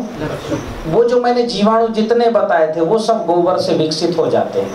वो जो मैंने जीवाणु जितने बताए थे वो सब गोबर से विकसित हो जाते हैं।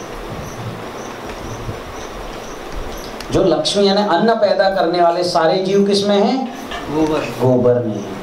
जो लक्ष्मी यानी अन्न पैदा करने वाले सारे जीव किसमें हैं? गोबर। गोबर में है।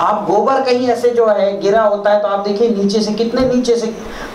आप गोबर कहीं ऐसे जो है गिरा होता है तो आप देखिए नीचे से कितने नीचे से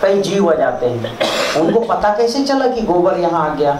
कई जीव आ जाते हैं। उनको पता कैसे चला कि गोबर यहाँ आ गया?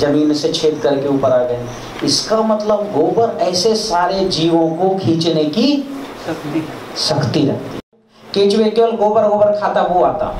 ज़मीन से छेद करके ऊपर आ गए। इसका मतलब गोबर ऐसे सारे जीवों को खींचने की शक्ति। रखती केचुए केवल गोबर गोबर खाता वो आता।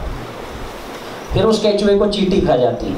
फिर उस केचुए को चीटी खा जाती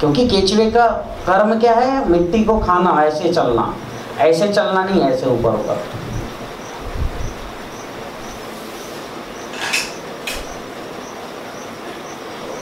क्योंकि केचुए का कर्म क्या है? मिट्टी को खाना ऐसे चलना। ऐसे चलना नहीं ऐसे ऊपर ऊपर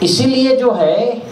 इसीलिए जो है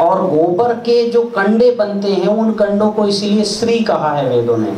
और गोबर के जो कंडे बनते हैं उन कंडों को इसीलिए श्री कहा है वेदों ने।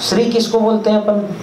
श्री किसको बोलते हैं अपन?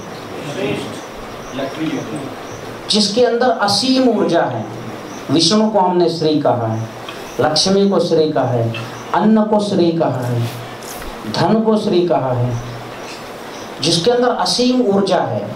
जिसके अंदर असीम ऊर्जा है। विष्णु को हमने श्री कहा है लक्ष्मी को श्री कहा है अन्न को श्री कहा है धन को श्री कहा है। जिसके अंदर असीम ऊर्जा है।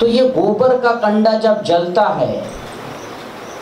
तो ये गोबर का कंडा जब जलता है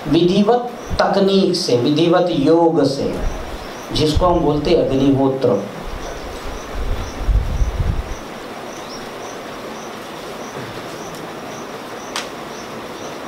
विधिवत तकनीक से, विधिवत योग से, जिसको हम बोलते अग्निहोत्र।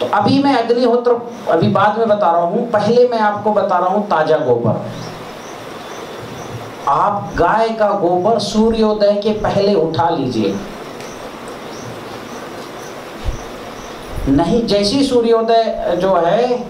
तो अभी मैं अग्निहोत्र, अभी बाद में बता रहा हूँ, पहले मैं आपको बता रहा हूँ ताज़ा गोबर। आप गाय का गोबर सूर्योदय के पहले उठा लीजिए। नहीं, जैसी सूर्योदय जो है,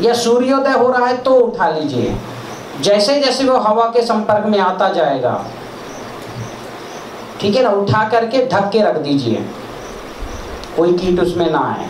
या सूर्योदय हो रहा है तो उठा लीजिए। जैसे जैसे वो हवा के संपर्क में आता जाएगा, ठीक है ना, उठा करके ढक के रख दीजिए। कोई कीट उसमें ना आए।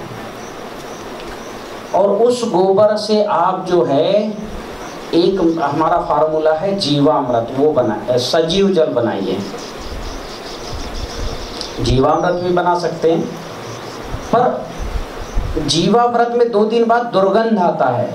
और उस गोबर से आप जो है, एक हमारा फार्मूला है जीवामृत, वो बना सजीव जल बनाइए। जीवामृत भी बना सकते हैं, पर जीवामृत में दो दिन बाद दुर्गंध आता है।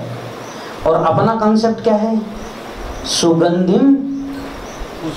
और अपना कंसेप्ट क्या है? सुगंधिम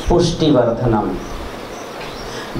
पुष्टिवर्धनम।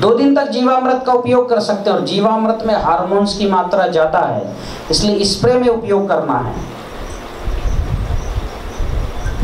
दो दिन तक जीवामृत का उपयोग कर सकते हैं और जीवामृत में हार्मोन्स की मात्रा ज़्यादा है, इसलिए स्प्रे में उपयोग करना है।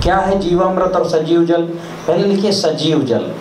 क्या है जीवामृत और सजीव जल? पहले लिखिए सजीव जल।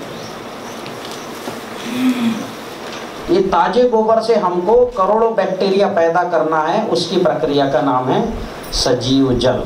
ये ताजे गोबर से हमको करोड़ों बैक्टीरिया पैदा करना है, उसकी प्रक्रिया का नाम है सजीव जल।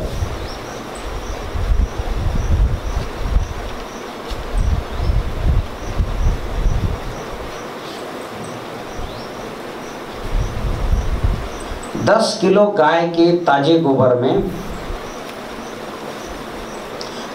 दस किलो गाय के ताजे गोबर में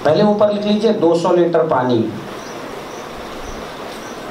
पहले ऊपर लिख लीजिए 200 लीटर पानी।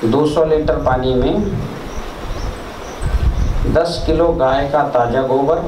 200 लीटर पानी में 10 किलो गाय का ताज़ा गोबर।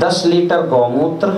दस लीटर गौमूत्र।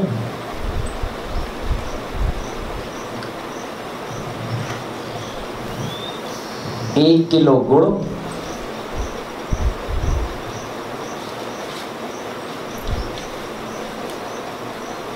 एक किलो गुड़।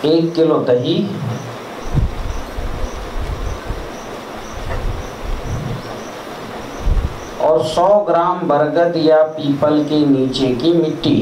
एक किलो दही। और 100 ग्राम बरगद या पीपल के नीचे की मिट्टी।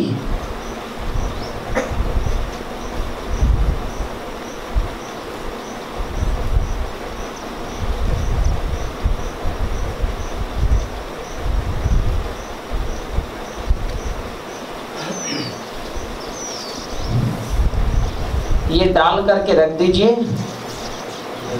ये डाल करके रख दीजिए।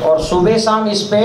और सुबह शाम इस पे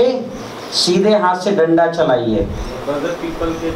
सीधे हाथ से डंडा चलाइए। बरगद पीपल के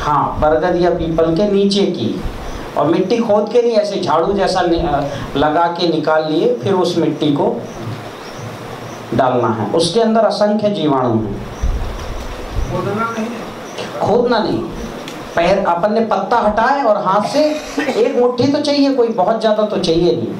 हाँ। बरगद या पीपल के नीचे की। और मिट्टी खोद के नहीं ऐसे झाड़ू जैसा लगा के निकाल लिए फिर उस मिट्टी को डालना है। उसके अंदर असंख्य जीवाणु हैं। खोदना नहीं पैर अपन ने पत्ता हटाए और हाथ से एक मुट्ठी तो चाहिए कोई बहुत ज़्यादा तो चाहिए नहीं।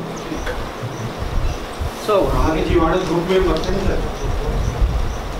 के जीवाणु धूप में मरते नहीं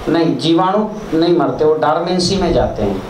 नहीं जीवाणु नहीं मरते वो डार्मेंसी में जाते हैं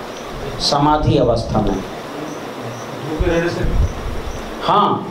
समाधि अवस्था में। में हाँ।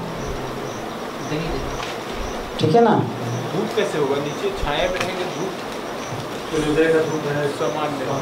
ठीक है ना? धूप कैसे होगा? नीचे छाया में रहेंगे धूप? है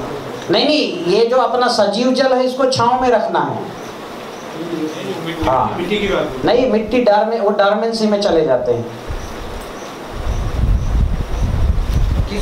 में। नहीं नहीं ये जो अपना सजीव जल है इसको छाव में रखना है। हाँ। मिट्टी की बात। नहीं मिट्टी डार्मे वो डार्मेंसी में चले जाते हैं।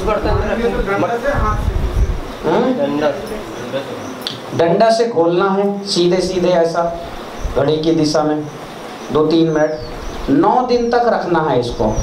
में हम्म? डंडा डंडा से खोलना है सीधे सीधे ऐसा घड़ी की दिशा में दो तीन मिनट नौ दिन तक रखना है इसको।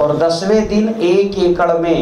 और दसवें दिन एक एकड़ में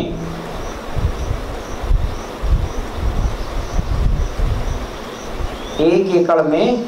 एक एकड़ में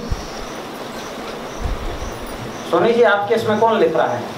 सोनी जी आपके इसमें कौन लिख रहा है?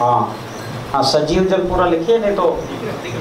हाँ। हाँ सजीव जल पूरा लिखिए नहीं तो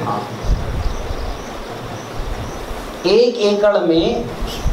हाँ। एक एकड़ में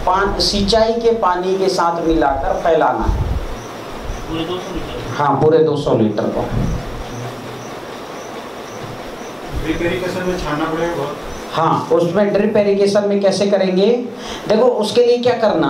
पान सिंचाई के पानी के साथ मिलाकर फैलाना है। हाँ पूरे 200 लीटर को। रिपेरिकेशन में छानना पड़ेगा बहुत। हाँ उसमें ड्रिप एरिगेशन में कैसे करेंगे? देखो उसके लिए क्या करना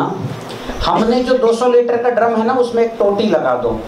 हमने जो 200 लीटर का ड्रम है ना उसमें एक टोटी लगा दो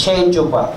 छः इंच ऊपर।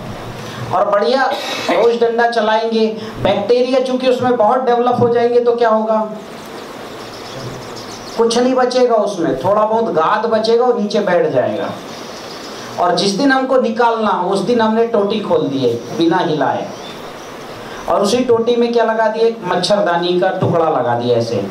और बढ़िया रोज डंडा चलाएँगे। बैक्टीरिया चूँकि उसमें बहुत डेवलप हो जाएँगे तो क्या होगा? कुछ नहीं बचेगा उसमें थोड़ा बहुत गाद बचेगा और नीचे बैठ जाएगा। और जिस दिन हमको निकालना उस दिन हमने टोटी खोल दिए बिना हिलाए। और उसी टोटी में क्या लगा दिया एक मच्छरदानी का टुकड़ा लगा दिया ऐसे।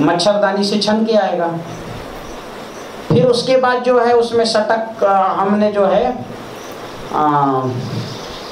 मच्छरदानी से छन के आएगा। फिर उसके बाद जो है उसमें सटक हमने जो है आ,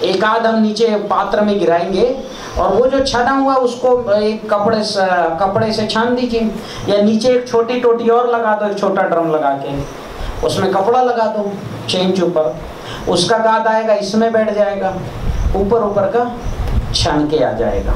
एक आध हम नीचे पात्र में गिराएँगे। और वो जो छना हुआ, उसको एक कपड़े से कपड़े से छान दीजिए या नीचे एक छोटी टोटी और लगा दो, एक छोटा ड्रम लगा के। उसमें कपड़ा लगा दो चेंज ऊपर। उसका गाद आएगा, इसमें बैठ जाएगा। ऊपर ऊपर का छन के आ जाएगा।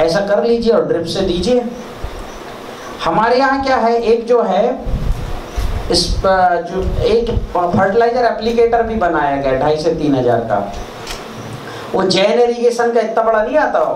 ऐसा कर लीजिए और ड्रिप से दीजिए। हमारे यहाँ क्या है? एक जो है इस जो एक फर्टिलाइज़र एप्लीकेटर भी बनाया गया, ढाई से तीन हज़ार का। वो जैन इरिगेशन का इतना बड़ा नहीं आता हो।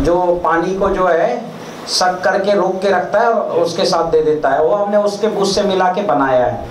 जो पानी को जो है सक करके रोक के रखता है और उसके साथ दे देता है। वो हमने उसके बुश से मिला के बनाया है।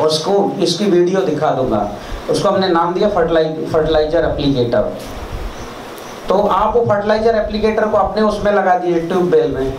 उसको, इसकी वीडियो दिखा दूँगा। उसको हमने नाम दिया फर्टिलाइज फर्टिलाइज़र एप्लीकेटर तो आप वो फर्टिलाइज़र एप्लीकेटर को अपने उसमें लगा दीजिए ट्यूबवेल में।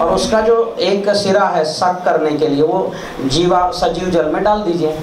और उसका जो एक सिरा है सक करने के लिए, वो जीवा सजीव जल में डाल दीजिए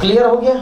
क्लियर हो गया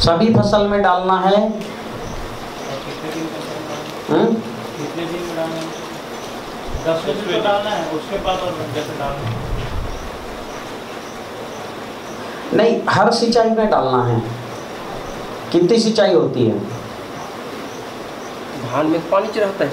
सभी फ़सल में डालना है कितने दिन? हम्म? में डालना है? है, उसके बाद और जैसे डालना नहीं हर सिंचाई में डालना है। कितनी सिंचाई होती है? धान में तो पानी रहता है।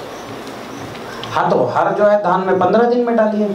हाँ तो हर जो है धान में पंद्रह दिन में डालिए।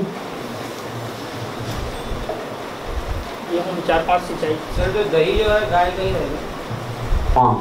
चार पाँच सिंचाई। सर जो दही जो है गाय का ही रहेगा हाँ।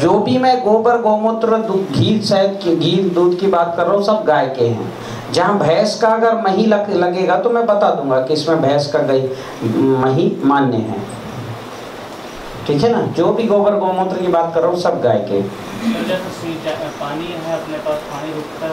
जो भी मैं गोबर गोमूत्र दूध घी शहद की घी दूध की बात कर रहा हूँ सब गाय के हैं। जहाँ भैंस का अगर मही लग, लगेगा तो मैं बता दूँगा कि इसमें भैंस का गई मही मान्य है। ठीक है ना? जो भी गोबर गोमूत्र की बात कर रहा हूँ सब गाय के। पानी है अपने पास पानी रुकता है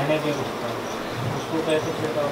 है। उसको कैसे छिड़काव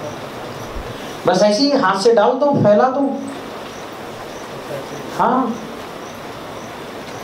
बस ऐसे ही हाथ से डाल दो फैला दो। हाँ।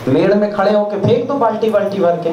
मेड़ में खड़े होके फेंक दो बाल्टी बाल्टी भर के।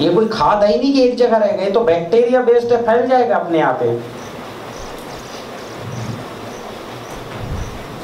ये कोई खाद है नहीं कि एक जगह रहेगा ये तो बैक्टीरिया बेस्ड है फैल जाएगा अपने आप ही।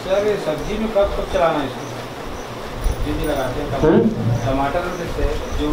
सर ये सब्ज़ी में कब कब चलाना है हैं हम्म? टमाटर टमाटर से जो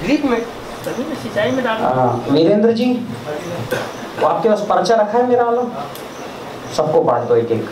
ड्रिप में सभी में सिंचाई में डालना हाँ, वीरेंद्र जी वो आपके पास पर्चा रखा है मेरा वाला? सबको बांट दो एक एक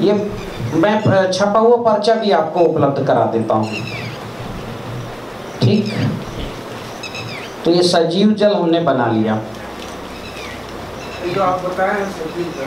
ये मैं छपा हुआ पर्चा भी आपको उपलब्ध करा देता हूँ। ठीक? तो ये सजीव जल हमने बना लिया। जो आप बताए सब्ज़ी का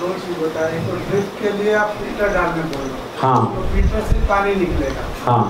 दो चीज़ बताए। तो ड्रिप के लिए आप फ़िल्टर डालने बोल रहे हो। हाँ। तो फ़िल्टर से पानी निकलेगा। हाँ।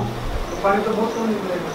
तो पानी तो बहुत कम निकलेगा।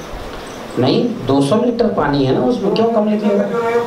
नहीं 200 लीटर पानी है ना उसमें क्यों कम निकलेगा हो?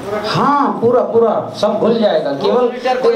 पूरा हाँ पूरा पूरा सब घुल जाएगा केवल देखो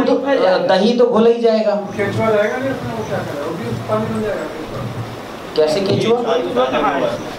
दूध। दही तो घुल ही जाएगा। केंचुआ रहेगा नहीं उसमें वो क्या करेगा वो भी उस पानी में जाएगा केंचुआ। कैसे केचुआ?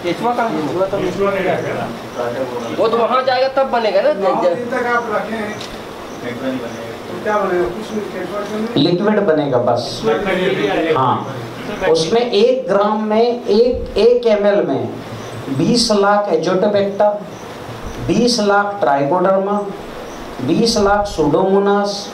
केचुआ है? का तो वो तो वहाँ जाएगा तब बनेगा ना नौ जब- दिन तक आप रखें। तो क्या बनेगा? कुछ नहीं केंचुआ से नहीं। लिक्विड बनेगा बस। हाँ। उसमें एक ग्राम में एक एक एम में 20 lakh azotobacter 20 lakh trichoderma 20 lakh pseudomonas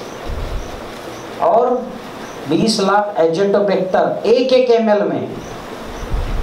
और 20 लाख एजेटोबैक्टर एक एक एम में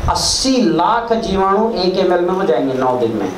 80 लाख जीवाणु एक एम में हो जाएँगे नौ दिन में।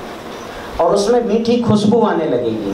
और उसमें मीठी खुशबू आने लगेगी।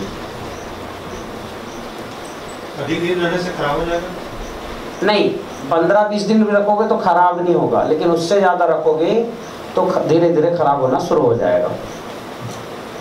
अधिक दिन रहने से खराब हो जाएगा? नहीं पंद्रह बीस दिन भी रखोगे तो खराब नहीं होगा लेकिन उससे ज़्यादा रखोगे तो धीरे धीरे खराब होना शुरू हो जाएगा।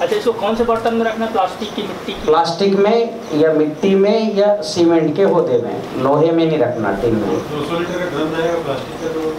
अच्छा इसको कौन से बर्तन में रखना प्लास्टिक की मिट्टी की? प्लास्टिक में या मिट्टी में या सीमेंट के होते में लोहे में नहीं रखना टिन में। दो सौ लीटर का ड्रम रहेगा प्लास्टिक का तो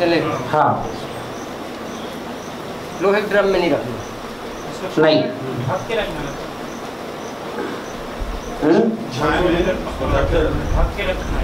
चलेगा। हाँ। लोहे ड्रम में नहीं रखना। नहीं। ढक के रखना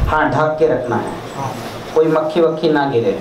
हाँ। ढक के रखना है। हाँ, कोई मक्खी वक्खी ना गिरे।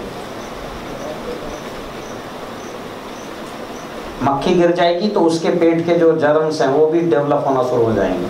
मक्खी गिर जाएगी तो उसके पेट के जो जर्म्स हैं वो भी डेवलप होना शुरू हो जाएँगे।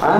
हाँ?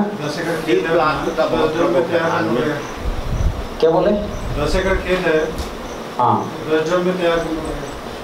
क्या बोले? दस एकड़ खेत है। हाँ।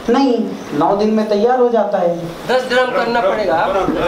नहीं नौ दिन में तैयार हो जाता है। दस ड्रम करना पड़ेगा।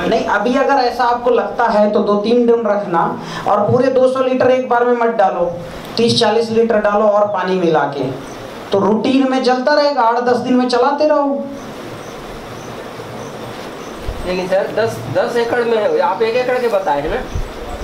नहीं अभी अगर ऐसा आपको लगता है तो दो तीन ड्रम रखना और पूरे 200 लीटर एक बार में मत डालो। 30-40 लीटर डालो और पानी मिला के। तो रूटीन में चलता रहेगा आठ दस दिन में चलाते रहो। नहीं सर दस दस एकड़ में है। आप एक एकड़ के बताए हैं ना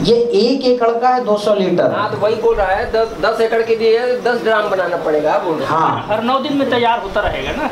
ये एक एकड़ का है 200 लीटर। हाँ तो वही बोल रहा है दस दस एकड़ के लिए दस ड्राम बनाना पड़ेगा बोल रहे हाँ। हर नौ दिन में तैयार होता रहेगा ना?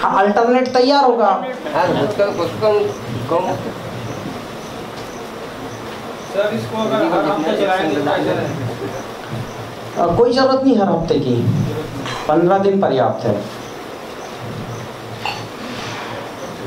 हाँ अल्टरनेट तैयार होगा। हाँ उसका उसका कम सर इसको अगर हर हफ़्ते चलाएँगे तो कोई ज़रूरत नहीं हर हफ़्ते की। पंद्रह दिन पर्याप्त है जब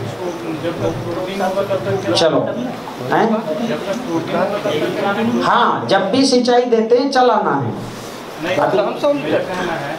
तक प्रोटीन होगा तब तक चलाना चलो। हैं? हाँ जब भी सिंचाई देते हैं चलाना है। है।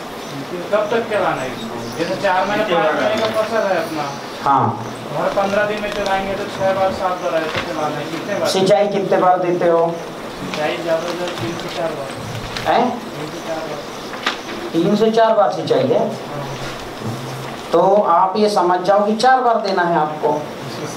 कि कब तक चलाना है जैसे चार महीने पाँच महीने का फ़सल है अपना। हाँ। हर पंद्रह दिन में चलाएँगे तो छह बार सात बार ऐसे चलाना है। कितने बार? सिंचाई कितने बार देते हो? सिंचाई ज़्यादा से तीन से चार बार। हैं? तीन से चार बार। तीन से चार बार सिंचाई है। तो आप ये समझ जाओ कि चार बार देना है आपको।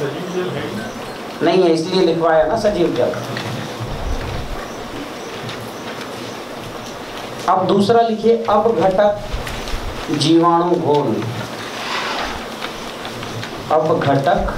नहीं है, इसलिए लिखवाया ना, सजीव जल। अब दूसरा लिखिए, अब घटक जीवाणु घोल। अब घटक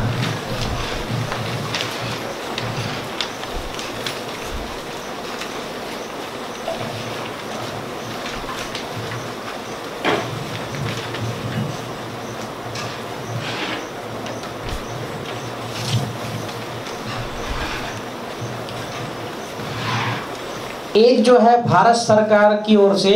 एक जो है भारत सरकार की ओर से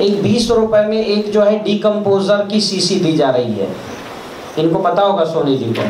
एक बीस रुपए में एक जो है डिकम्पोजर की सीसी दी जा रही है। इनको पता होगा सोनी जी को।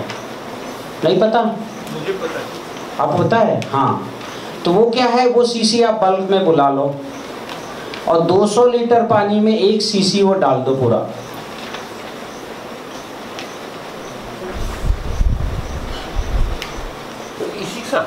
नहीं पता? मुझे पता है। आपको पता है? हाँ। तो वो क्या है? वो सीसी आप बल्क में बुला लो और 200 लीटर पानी में एक सीसी वो डाल दो पूरा तो इसी का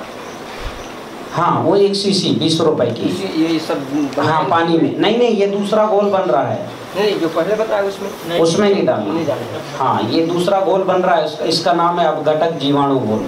हाँ वो एक सीसी बीस रुपए की। ये सब हाँ पानी में। नहीं नहीं ये दूसरा घोल बन रहा है। नहीं जो पहले बताया उसमें उसमें नहीं डालना। नहीं डालना हाँ ये दूसरा घोल बन रहा है इसका, नाम है अपघटक जीवाणु घोल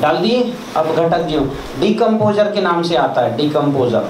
डाल दिए अपघटक जीव डिकम्पोजर के नाम से आता है डिकम्पोजर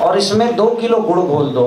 और इसमें दो किलो गुड़ घोल दो।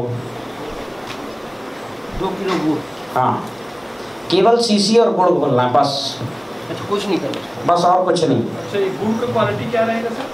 दो किलो गुड़। हाँ केवल सीसी और गुड़ घोलना है बस। कुछ नहीं करना बस और कुछ नहीं। अच्छा ये गुड़ का क्वालिटी क्या रहेगा सर?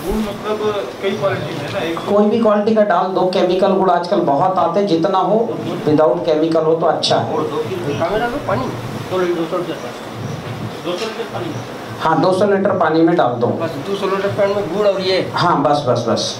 गुड़ मतलब कई क्वालिटी है ना एक कोई भी क्वालिटी का डाल दो केमिकल गुड़ आजकल बहुत आते हैं जितना हो विदाउट केमिकल हो तो अच्छा है। और दो में पानी? दो सौ लीटर पानी। हाँ 200 लीटर पानी में डाल दो। बस दो सौ लीटर पानी में गुड़ और ये। हाँ बस बस बस।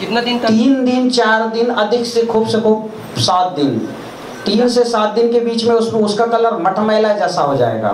कितना दिन तक? तीन दिन चार दिन अधिक से खूब से खूब सात दिन। तीन से सात दिन के बीच में उसमें उसका कलर मटमैला जैसा हो जाएगा।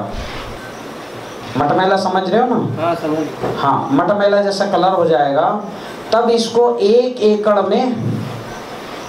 मटमैला समझ रहे हो ना? हाँ समझ। हाँ। मटमैला जैसा कलर हो जाएगा तब इसको एक एकड़ में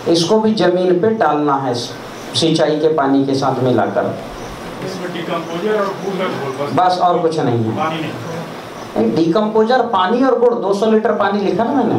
इसको भी ज़मीन पे डालना है सिंचाई के पानी के साथ मिलाकर। बस। बस और कुछ नहीं है। नहीं। डिकम्पोजर पानी और गुड़ 200 लीटर पानी लिखा ना मैंने।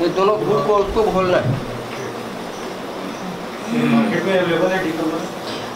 ये दोनों गुड़ को उसको घोलना है।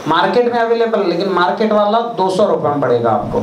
मार्केट में अवेलेबल लेकिन मार्केट वाला दो सौ रुपये में पड़ेगा आपको।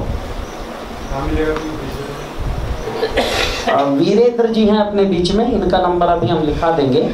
वीरेंद्र जी हैं अपने बीच में इनका नंबर अभी हम लिखा देंगे।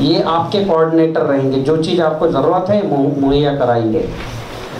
ये आपके कोऑर्डिनेटर रहेंगे जो चीज़ आपको ज़रूरत है मुहैया कराएँगे।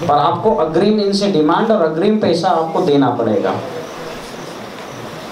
पर आपको अग्रिम इनसे डिमांड और अग्रिम पैसा आपको देना पड़ेगा।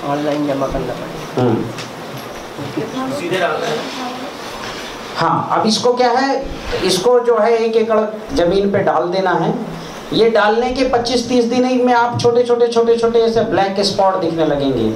ऑनलाइन जमा करना पड़ेगा। हम्म। है, अब इसको क्या है? इसको जो है, एक एकड़ ज़मीन पे डाल देना है। ये डालने के 25-30 दिन ही में आप छोटे छोटे छोटे छोटे ऐसे ब्लैक स्पॉट दिखने लगेंगे।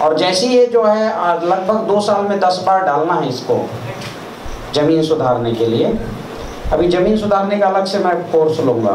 और जैसे ये जो है लगभग दो साल में 10 बार डालना है इसको, ज़मीन सुधारने के लिए। अभी ज़मीन सुधारने का अलग से मैं कोर्स लूँगा।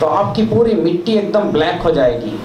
तो आपकी पूरी मिट्टी एकदम ब्लैक हो जाएगी।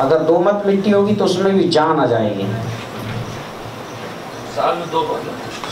अगर दोमट मिट्टी होगी तो उसमें भी जान आ जाएगी। साल में दो बार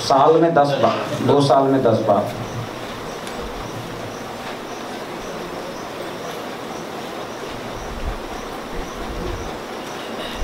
साल में दस बार दो साल में दस बार।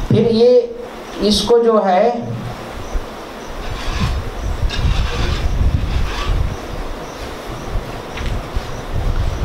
फिर ये इसको जो है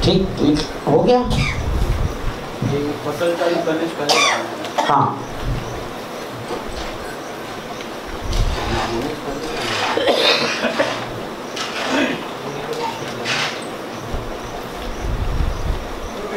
ठीक ठीक हो गया? ये फ़सल डालना है।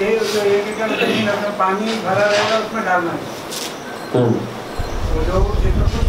हाँ ये जो एक एकड़ ज़मीन है, पानी भरा रहेगा उसमें डालना है। हम्म, तो जो जितना कुछ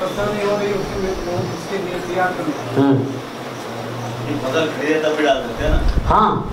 फ़सल नहीं हो रही उसके उसके लिए तैयार करना है। हम्म, ये फ़सल खरीदे तब भी डाल हैं ना? हाँ।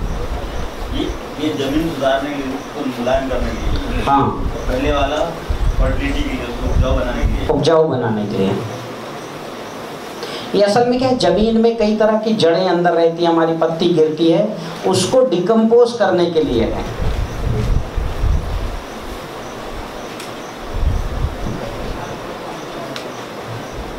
ये ये ज़मीन सुधारने के लिए उसको मुलायम करने के लिए। हाँ। पहले वाला फर्टिलिटी के लिए उसको उपजाऊ बनाने के लिए। उपजाऊ बनाने के लिए। ये असल में क्या है ज़मीन में कई तरह की जड़ें अंदर रहती हैं हमारी पत्ती गिरती है उसको डिकम्पोज करने के लिए है।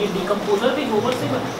ये डिकम्पोजर भी गोबर से बना?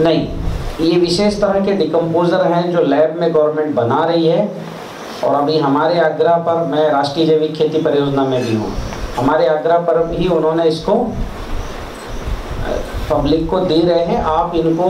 नहीं ये विशेष तरह के डिकम्पोजर हैं जो लैब में गवर्नमेंट बना रही है और अभी हमारे आग्रह पर मैं राष्ट्रीय जैविक खेती परियोजना में भी हूँ हमारे आग्रह पर भी उन्होंने इसको पब्लिक को दे रहे हैं आप इनको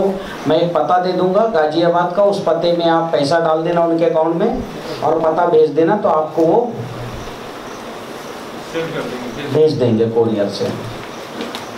मैं एक पता दे दूँगा गाजियाबाद का उस पते में आप पैसा डाल देना उनके अकाउंट में और पता भेज देना तो आपको वो भेज देंगे कोरियर से।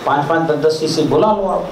पाँच पाँच दस दस सी बुला लो आप।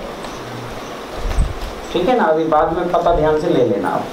ठीक है ना? अभी बाद में पता ध्यान से ले लेना आप।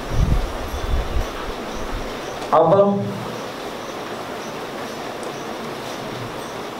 अब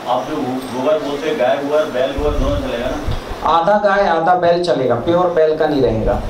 आप जो गोबर बोलते गाय गोबर बैल गोबर दोनों चलेगा ना आधा गाय आधा बैल चलेगा, प्योर बैल का नहीं रहेगा।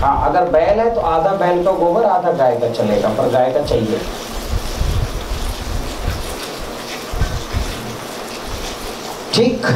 हाँ अगर बैल है तो आधा बैल का गोबर, आधा गाय का चलेगा, पर गाय का चाहिए। ठीक,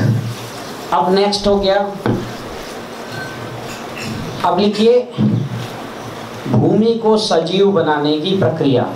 अब नेक्स्ट हो गया। अब लिखिए, भूमि को सजीव बनाने की प्रक्रिया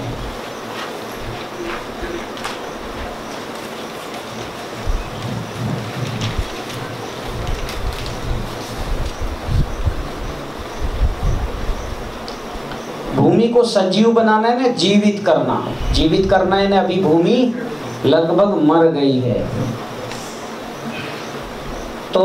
भूमि को सजीव बनाना है, ना जीवित करना जीवित करना है, ना अभी भूमि लगभग मर गई है। तो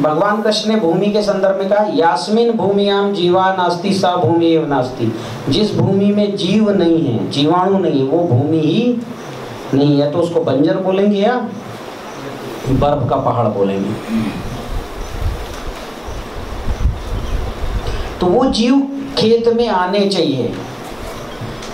भगवान कृष्ण ने भूमि के संदर्भ में कहा, यास्मिन भूमियाम जीवा नास्ति, सा भूमि एव नास्ति। जिस भूमि में जीव नहीं है, जीवाणु नहीं है, वो भूमि ही नहीं है। तो उसको बंजर बोलेंगे या बर्फ़ का पहाड़ बोलेंगे? तो वो जीव खेत में आने चाहिए।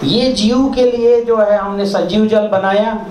ये जीव के लिए जो है हमने सजीव जल बनाया।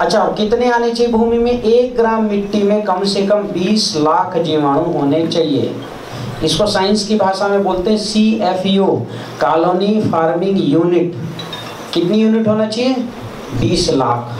अच्छा कितने आने चाहिए भूमि में? एक ग्राम मिट्टी में कम से कम 20 लाख जीवाणु होने चाहिए। इसको साइंस की भाषा में बोलते हैं C F U colony farming unit कितनी यूनिट होना चाहिए? 20 लाख।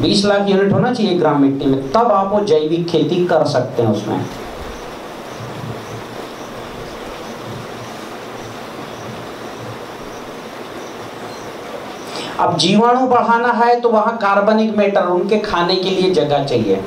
20 लाख यूनिट होना चाहिए ग्राम मिट्टी में। तब आप वो जैविक खेती कर सकते हैं उसमें। अब जीवाणु बढ़ाना है तो वहाँ कार्बनिक मैटर, उनके खाने के लिए जगह चाहिए।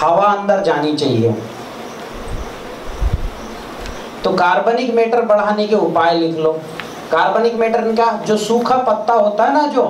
हवा अंदर जानी चाहिए। तो कार्बनिक मैटर बढ़ाने के उपाय लिख लो। कार्बनिक मैटर का जो सूखा पत्ता होता है ना जो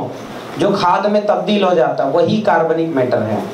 जो खाद में तब्दील हो जाता है, वही कार्बनिक मैटर है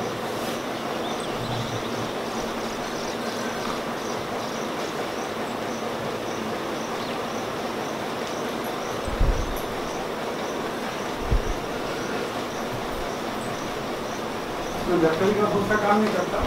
तो लकड़ी का भूसा काम नहीं करता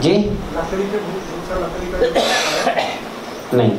जी? नहीं।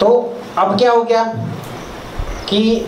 तो अब क्या हो गया कि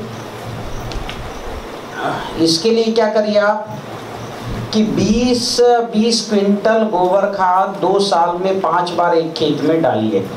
इसके लिए क्या करिए आप कि 20 20 क्विंटल गोबर खाद दो साल में पाँच बार एक खेत में डालिए।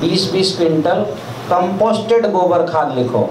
20 20 क्विंटल कंपोस्टेड गोबर खाद लिखो।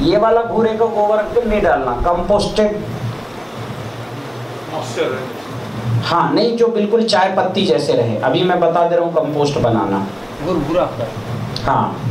ये वाला भूरे का गोबर नहीं डालना कंपोस्टेड हाँ। नहीं जो बिल्कुल चाय पत्ती जैसे रहे। अभी मैं बता दे रहा हूँ कंपोस्ट बनाना। बुरा हाँ।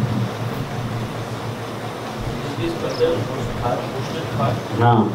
हाँ।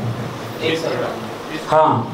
हाँ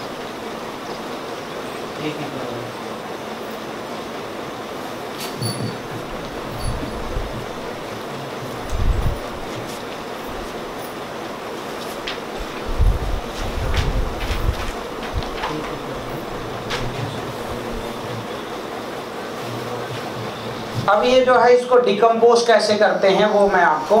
अब ये जो है, इसको डिकम्पोज कैसे करते हैं वो मैं आपको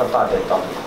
बता देता हूँ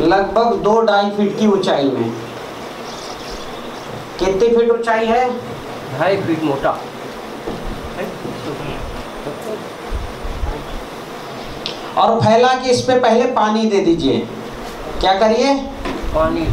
लगभग दो ढाई फीट की ऊंचाई में। कितनी फीट ऊंचाई है? ढाई फीट मोटा। और फैला के इस पे पहले पानी दे दीजिए। क्या करिए? पानी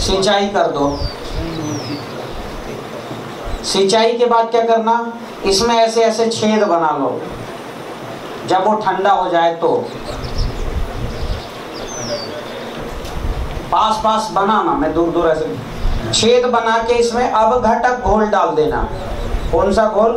सिंचाई कर दो। सिंचाई के बाद क्या करना? इसमें ऐसे ऐसे छेद बना लो। जब वो ठंडा हो जाए तो। पास पास बनाना, मैं दूर दूर ऐसे छेद बना के इसमें अब घटक घोल डाल देना। कौन सा घोल?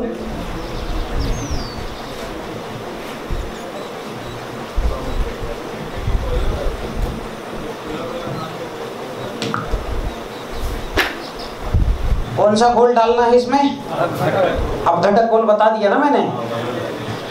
कौन सा घोल डालना है इसमें? अपघटक घोल बता दिया ना मैंने।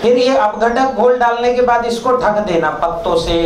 फिर ये अपघटक घोल डालने के बाद इसको ढक देना पत्तों से,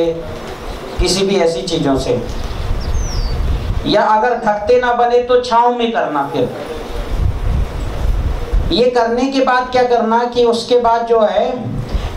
किसी भी ऐसी चीज़ों से। या अगर ढकते ना बने तो छाव में करना फिर। ये करने के बाद क्या करना कि उसके बाद जो है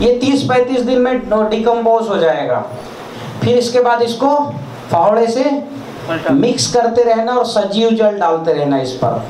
ये 30-35 दिन में डिकम्पोज हो जाएगा। फिर इसके बाद इसको फावड़े से मिक्स करते रहना और सजीव जल डालते रहना इस पर।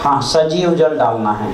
हाँ सजीव जल डालना है।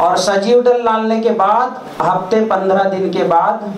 और सजीव जल डालने के बाद हफ़्ते पंद्रह दिन के बाद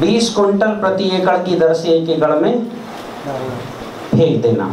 20 कुंटल प्रति एकड़ की दर से एक एकड़ में फेंक देना।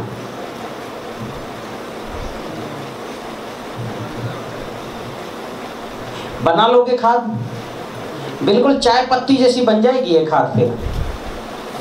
बना लोगे खाद? बिल्कुल चाय पत्ती जैसी बन जाएगी ये खाद फिर।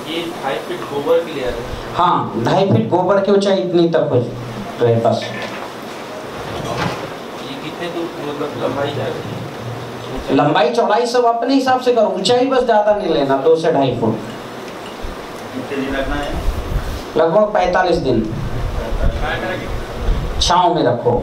ये ढाई फीट गोबर के लिए है। हाँ ढाई फीट गोबर की ऊंचाई इतनी तक हो रहे बस। ये कितने दूर मतलब लंबाई जाएगी लंबाई चौड़ाई सब अपने हिसाब से करो ऊंचाई बस ज़्यादा नहीं लेना दो से ढाई फुट। कितने दिन रखना है? लगभग पैतालीस दिन। छाँव में रखो।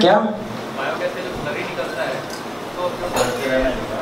क्या? करते रहना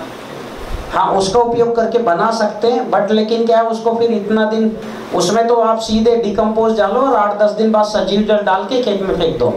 है हाँ उसका उपयोग करके बना सकते हैं बट लेकिन क्या है उसको फिर इतना दिन उसमें तो आप सीधे डिकम्पोज डालो और आठ दस दिन बाद सजीव जल डाल के खेत में फेंक दो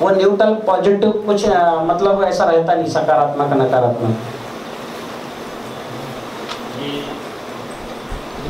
वो न्यूट्रल पॉजिटिव कुछ अ, मतलब ऐसा रहता नहीं सकारात्मक नकारात्मक ये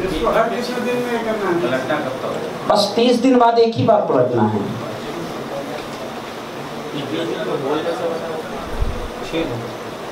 इसको हर कितने दिन में करना है पलटना कब तक है? बस तीस दिन बाद एक ही बार पलटना है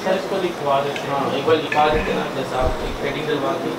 सर इसको लिखवा देते हैं। एक बार लिखा देते ना जैसा आप एक हेडिंग डलवा के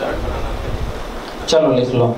चार्ट बनाना चलो लिख लो।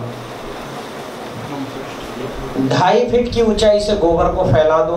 ढाई फीट की ऊंचाई से गोबर को फैला दो।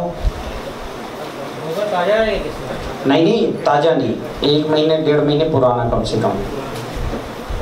गोबर ताज़ा नहीं नहीं ताज़ा नहीं। एक महीने डेढ़ महीने पुराना कम से कम।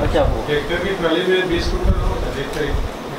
अच्छा वो। ट्रैक्टर की ट्रॉली में बीस कुंटल होता है एक एक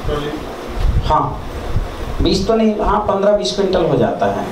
ट्रॉली। हाँ बीस तो नहीं हाँ पंद्रह बीस क्विंटल हो जाता है।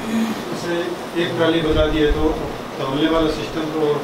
एक ट्रॉली बता दिए तो तौलने वाला सिस्टम तो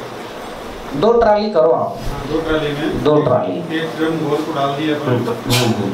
दो ट्राली करो आप। दो ट्रॉली में। दो ट्राली। एक ड्रम घोल को डाल दिया अपन। हम्म, हम्म, हम्म,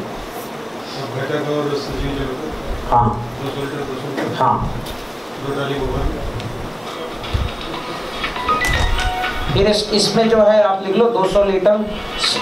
घटक और सजीव जल को। हाँ। दो सौ लीटर दो सौ लीटर हाँ। दो ट्रॉली गोबर फिर इस इसमें जो है आप लिख लो 200 लीटर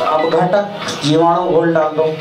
अपघटक जीवाणु घोल डाल दो।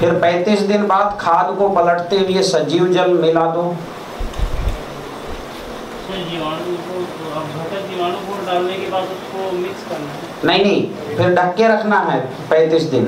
फिर 35 दिन बाद खाद को पलटते हुए सजीव जल मिला दो। फिर जीवाणु को अब घटक जीवाणु को डालने के बाद उसको मिक्स करना है। नहीं नहीं फिर ढक के रखना है 35 दिन।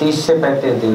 30 से 35 दिन।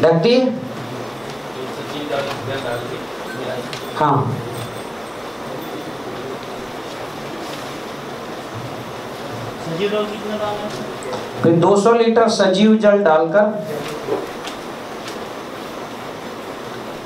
ढक दिए? सचिन डाल डाल के मिलाई हाँ सजीव जल कितना डालना है फिर 200 लीटर सजीव जल डालकर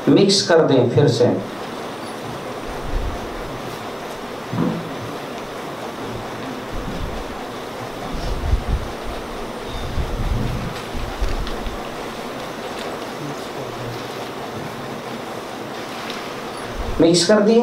मिक्स कर दें फिर से। मिक्स कर दिए।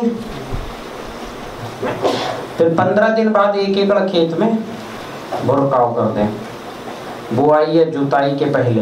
फिर पंद्रह दिन बाद एक एकड़ खेत में बुरकाव कर दें बुआई या जुताई के पहले।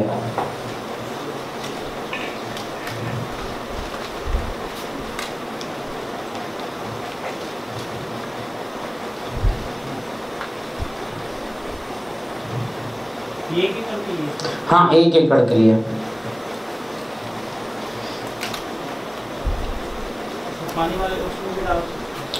है एक एकड़ के लिए।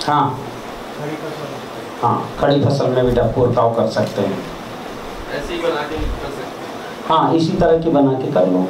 हाँ। हैं। खड़ी फ़सल में भी डब बुरकाव कर सकते हैं। ऐसे ही बना के कर सकते हैं। हाँ इसी तरह की बना के कर लो।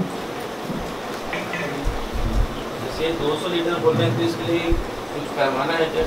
जैसे 200 लीटर बोल रहे हैं तो इसके लिए कुछ पैमाना है कि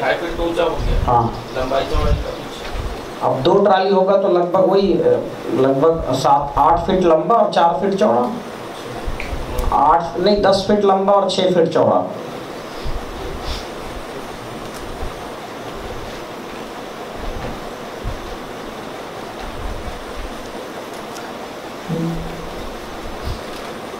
ढाई फीट तो ऊँचा हो गया? हाँ। लंबाई चौड़ाई का कुछ अब दो ट्राली होगा तो लगभग वही लगभग सात आठ फीट लंबा और चार फीट चौड़ा। आठ नहीं दस फीट लंबा और छः फीट चौड़ा।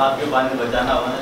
बरसात के पानी बचाना होगा ना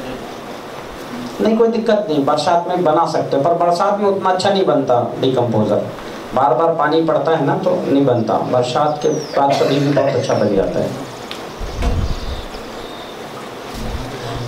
नहीं कोई दिक्कत नहीं बरसात में बना सकते हो, पर बरसात में उतना अच्छा नहीं बनता डिकम्पोजर बार बार पानी पड़ता है ना तो नहीं बनता। बरसात के बाद कभी भी बहुत अच्छा बन जाता है।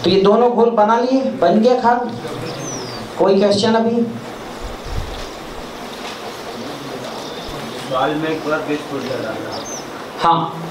तो ये दोनों घोल बना लिए? बन गया खाद? कोई क्वेश्चन अभी? में हाँ।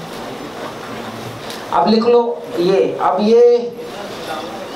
अब लिख लो, ये, अब ये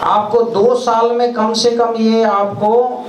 आपको दो साल में कम से कम ये आपको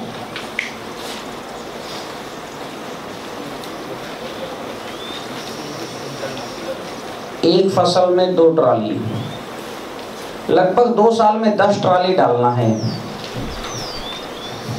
एक फ़सल में दो ट्राली। लगभग दो साल में दस ट्राली डालना है।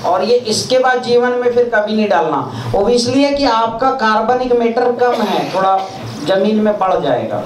और ये इसके बाद जीवन में फिर कभी नहीं डालना। वो इसलिए कि आपका कार्बनिक मैटर कम है, थोड़ा ज़मीन में पड़ जाएगा।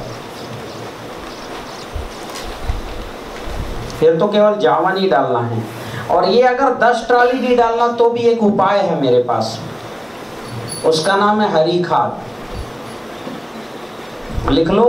फिर तो केवल जावा नहीं डालना है। और ये अगर 10 ट्राली भी डालना तो भी एक उपाय है मेरे पास। उसका नाम है हरी खाद। लिख लो,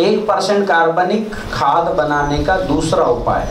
एक परसेंट कार्बनिक खाद बनाने का दूसरा उपाय।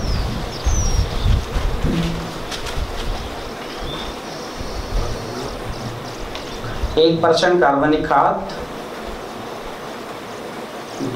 एक परसेंट कार्बनिक खाद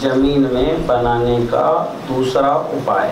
ज़मीन में बनाने का दूसरा उपाय।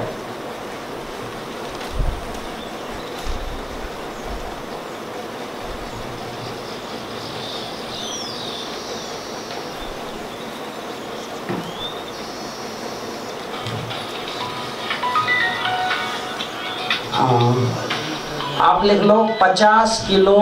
आप लिख लो पचास किलो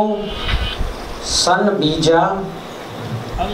सन बीजा। हाँ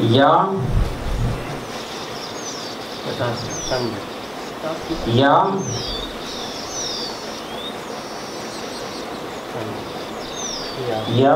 या। या। या।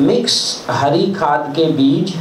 मिक्स हरी खाद के बीज।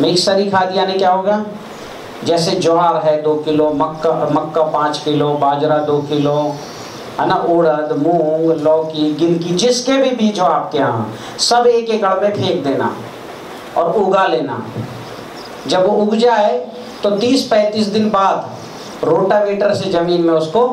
मिक्स हरी खाद यानी क्या होगा? जैसे ज्वार है दो किलो, मक्का मक्का पाँच किलो, बाजरा दो किलो, है ना? उड़द, मूंग, लौकी गिलकी जिसके भी बीज हो आपके यहाँ, सब एक एकड़ में फेंक देना और उगा लेना। जब वो उग जाए तो 30-35 दिन बाद रोटावेटर से ज़मीन में उसको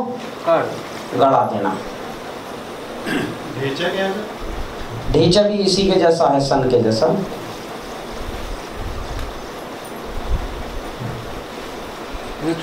गड़ा देना। है? ढेंचा भी इसी के जैसा है सन के जैसा। नहीं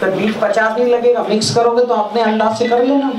तो बीज पचास नहीं लगेगा। मिक्स करोगे तो अपने अंदाज से कर लेना।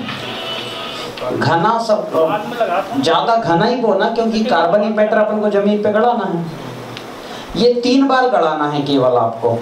घना सब था ज़्यादा घना ही बोना क्योंकि कार्बनिक मैटर अपन को ज़मीन पे गड़ाना है। ये तीन बार गड़ाना है केवल आपको।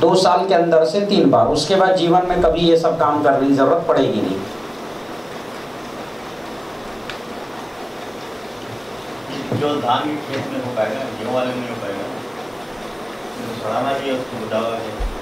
दो साल के अंदर से तीन बार। उसके बाद जीवन में कभी ये सब काम करने की ज़रूरत पड़ेगी नहीं। जो धान खेत में हो पाएगा, गेहूँ वाले में हो पाएगा। तो सड़ाना भी उसको बचावा है।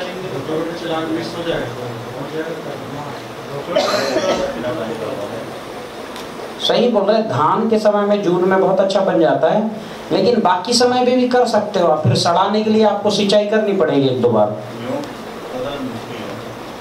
करेंगे। तो चलान मिस हो जाएगा हो सही बोल रहे हैं, धान के समय में जून में बहुत अच्छा बन जाता है लेकिन बाकी समय में भी कर सकते हो आप फिर सड़ाने के लिए आपको सिंचाई करनी पड़ेगी एक दो बार।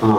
है।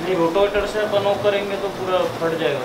नहीं रोटोवेटर से बनो करेंगे तो पूरा फट जाएगा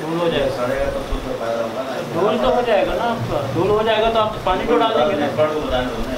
धूल हो जाएगा। सड़ेगा तो शुद्ध फ़ायदा होगा ना धूल तो हो जाएगा ना आपका धूल हो जाएगा तो आप पानी तो डाल देंगे ना एक्सपर्ट को बताने दो ना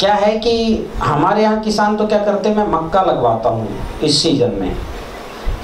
क्या है कि हमारे यहाँ किसान तो क्या करते हैं मैं मक्का लगवाता हूँ इस सीज़न में।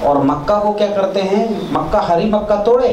और मक्का को क्या करते हैं मक्का हरी मक्का तोड़े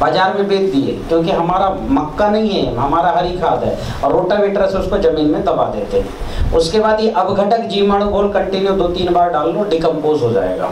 बाज़ार में बेच दिए क्योंकि हमारा मक्का नहीं है हमारा हरी खाद है और रोटावेटर से उसको ज़मीन में दबा देते हैं। उसके बाद ये अवघटक जीवाणु घोल कंटिन्यू दो तीन बार डाल लो डिकम्पोज हो जाएगा।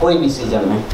कोई भी सीज़न में।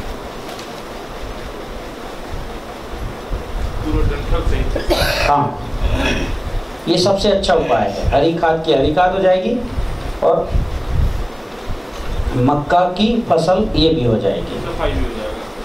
हाँ। ये सबसे अच्छा उपाय है। हरी खाद की हरी खाद हो जाएगी और मक्का की फ़सल ये भी हो जाएगी।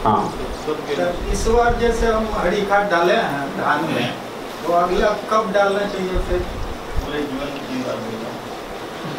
हो। इस बार जैसे हम हरी खाद डाले हैं धान में तो अगला कब डालना चाहिए फिर?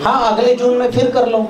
हाँ अगले जून में फिर कर लो।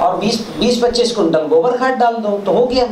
और 20 20 25 कुंटल गोबर खाद डाल दो तो हो गया।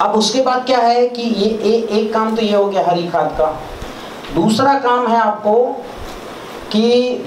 अब उसके बाद क्या है कि ये ए, एक काम तो ये हो गया हरी खाद का। दूसरा काम है आपको कि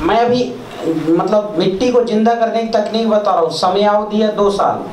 मैं अभी मतलब मिट्टी को ज़िंदा करने की तकनीक बता रहा हूँ। समयावधि है दो साल।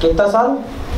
कितना साल?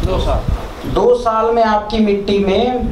दो साल। दो साल में आपकी मिट्टी में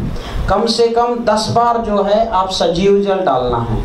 कम से कम दस बार जो है आप सजीव जल डालना है।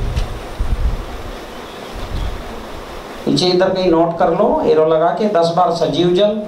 नीचे इधर कहीं नोट कर लो एरो लगा के दस बार सजीव जल।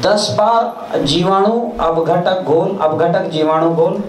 दस बार जीवाणु अवघटक घोल, अवघटक जीवाणु घोल।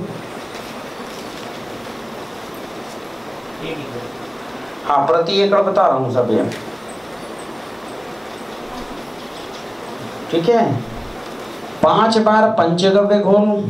ही, प्रति एकड़ बता रहा हूँ सब ये। ठीक है? पाँच बार पंचगव्य घोल।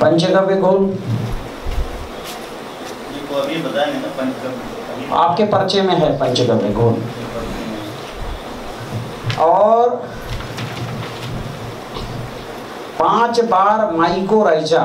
पंचगव्य घोल। आपके पर्चे में है पंचगव्य घोल और पाँच बार माइकोराइजा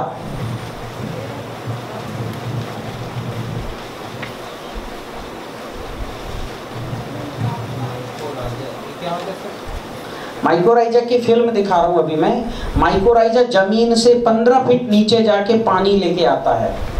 माइकोराइजा की फ़िल्म दिखा रहा हूँ अभी मैं। माइकोराइजा ज़मीन से 15 फीट नीचे जाके पानी लेके आता है।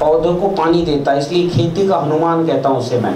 पौधों को पानी देता है इसलिए खेती का हनुमान कहता हूँ उसे मैं।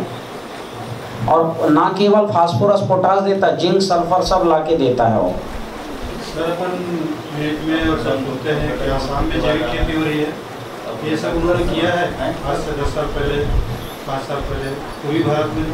और ना केवल फास्फोरस पोटास देता है जिंक सल्फ़र सब ला के देता है वो। सर अपन में और सब होते हैं कि आसाम में जैविक खेती हो रही है। ये सब उन्होंने किया है? आज से दस साल पहले पाँच साल पहले पूरी भारत में।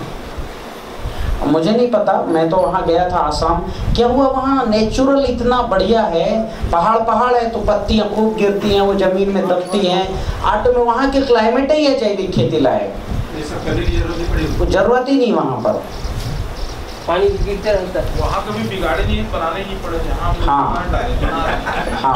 मुझे नहीं पता मैं तो वहाँ गया था आसाम। क्या हुआ वहाँ? नेचुरल इतना बढ़िया है पहाड़ पहाड़ है तो पत्तियाँ खूब गिरती हैं वो ज़मीन में दबती हैं। आटो में वहाँ के क्लाइमेट ही है जैविक खेती लायक। ज़रूरत ही नहीं वहाँ पर। पानी गिरते रहता है वहाँ कभी बिगाड़े नहीं बनाने नहीं पड़े जहाँ हम हाँ। हैं। हाँ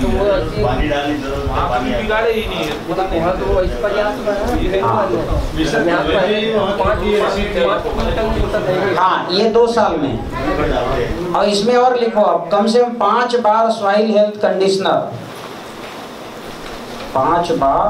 तो वो पानी डालने वहाँ कभी बिगाड़े ही नहीं है वहाँ तो इस प्रयास में है ये है। हाँ। पर ही हाँ दो साल में हैं। और इसमें और लिखो आप कम से कम पाँच बार सॉइल हेल्थ कंडीशनर पाँच बार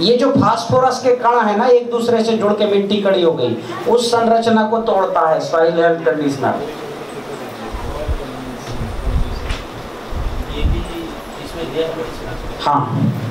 ये जो फास्फोरस के कण है ना एक दूसरे से जुड़ के मिट्टी कड़ी हो गई। उस संरचना को तोड़ता है सॉइल हेल्थ कंडीशनर है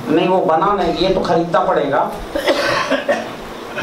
नहीं वो बनाना ये तो खरीदना पड़ेगा।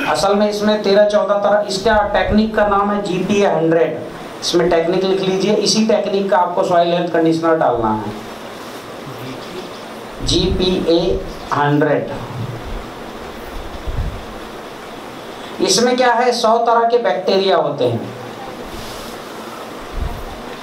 असल में इसमें तेरह चौदह तरह इसका टेक्निक का नाम है जी पी हंड्रेड इसमें टेक्निक लिख लीजिए इसी टेक्निक का आपको सॉइल हेल्थ कंडीशनर डालना है। जी पी ए हंड्रेड इसमें क्या है? सौ तरह के बैक्टीरिया होते हैं।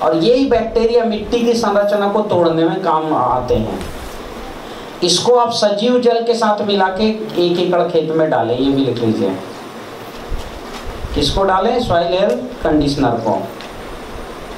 और यही बैक्टीरिया मिट्टी की संरचना को तोड़ने में काम आते हैं। इसको आप सजीव जल के साथ मिला के एक एकड़ खेत में डालें ये भी लिख लीजिए। किसको डालें? सॉइल हेल्थ कंडीशनर को।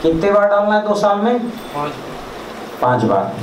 कितने बार डालना है? दो साल में? पाँच बार।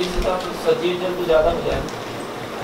इस हिसाब से सजीव जल तो ज़्यादा हो। जाएगा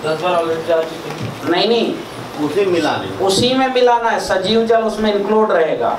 दस बार ऑलरेडी जा चुके नहीं नहीं। उसे मिलाने उसी में मिलाना है। सजीव जल उसमें इंक्लूड रहेगा।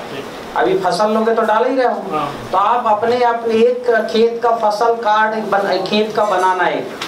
अभी फ़सल लोगे तो डाल ही रहे हो। हाँ। तो आप अपने अपने एक खेत का फ़सल कार्ड बन, खेत का बनाना एक।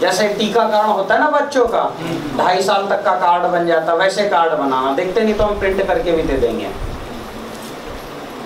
जैसे टीकाकरण होता है ना बच्चों का। ढाई साल तक का कार्ड बन जाता है वैसे कार्ड बनाना। देखते नहीं तो हम प्रिंट करके भी दे देंगे।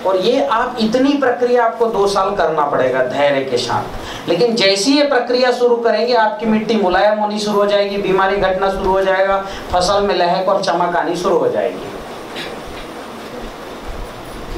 और ये आप इतनी प्रक्रिया आपको दो साल करना पड़ेगा धैर्य के साथ। लेकिन जैसी ये प्रक्रिया शुरू करेंगे आपकी मिट्टी मुलायम होनी शुरू हो जाएगी बीमारी घटना शुरू हो जाएगा फ़सल में लहक और चमक आनी शुरू हो जाएगी।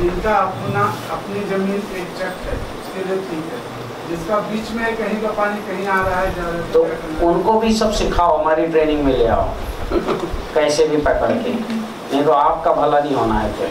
जिनका अपना अपनी ज़मीन एग्जैक्ट है उसके लिए ठीक है। जिसका बीच में कहीं का पानी कहीं आ रहा है जा रहा है तो है? उनको भी सब सिखाओ हमारी ट्रेनिंग में ले आओ। कैसे भी पकड़ के। नहीं तो आपका भला नहीं होना है फिर।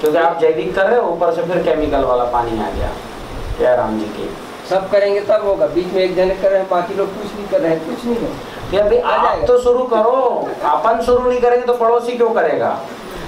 क्योंकि आप जैविक कर रहे हो ऊपर से फिर केमिकल वाला पानी आ गया जय राम जी की। सब करेंगे तब होगा बीच में एक जने कर रहे हैं बाकी लोग कुछ नहीं कर रहे हैं कुछ नहीं होगा आ आप तो शुरू करो अपन शुरू नहीं करेंगे तो पड़ोसी क्यों करेगा?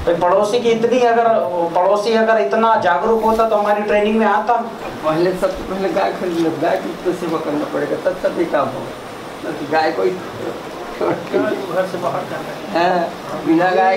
तो पड़ोसी की इतनी अगर पड़ोसी अगर इतना जागरूक होता तो हमारी ट्रेनिंग में आता। पहले सबसे पहले गाय खरीद लो गाय की तो सेवा करना पड़ेगा तब तक ही काम होगा। तो गाय कोई बिना गाय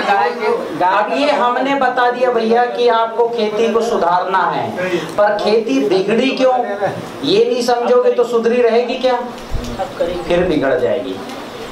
गाय के ये हमने बता दिया भैया कि आपको खेती को सुधारना है। पर खेती बिगड़ी क्यों? ये नहीं समझोगे तो सुधरी रहेगी क्या? फिर बिगड़ जाएगी।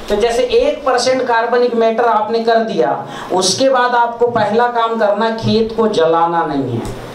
तो जैसे एक परसेंट कार्बनिक मैटर आपने कर दिया, उसके बाद आपको पहला काम करना खेत को जलाना नहीं है।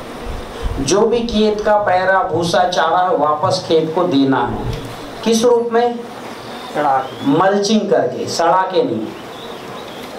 जो भी खेत का पैरा, भूसा, चारा वापस खेत को देना है। किस रूप में? मल्चिंग करके सड़ा के नहीं।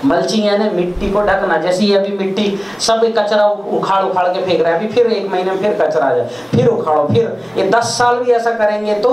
मल्चिंग यानी मिट्टी को ढकना जैसे ये अभी मिट्टी सब कचरा उखाड़ उखाड़ के फेंक रहा है अभी फिर एक महीने में फिर कचरा आ जाए फिर उखाड़ो फिर ये दस साल भी ऐसा करेंगे तो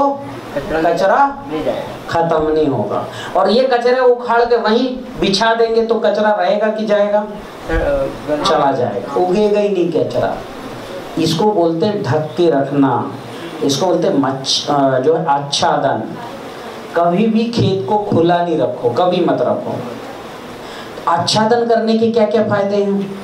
कचरा खत्म नहीं होगा। और ये कचरे उखाड़ के वहीं बिछा देंगे तो कचरा रहेगा कि जाएगा? चला जाएगा। उगेगा ही नहीं कचरा। इसको बोलते ढक के रखना। इसको बोलते मच्छ जो है आच्छादन। कभी भी खेत को खुला नहीं रखो कभी मत रखो। आच्छादन करने के क्या क्या फ़ायदे हैं?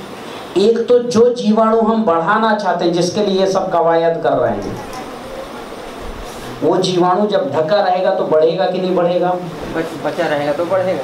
एक तो जो जीवाणु हम बढ़ाना चाहते हैं जिसके लिए ये सब कवायद कर रहे हैं वो जीवाणु जब ढका रहेगा तो बढ़ेगा कि नहीं बढ़ेगा? बचा रहेगा तो बढ़ेगा।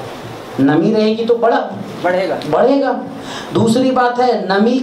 नमी रहेगी तो बढ़ा बढ़ेगा। बढ़ेगा। दूसरी बात है नमी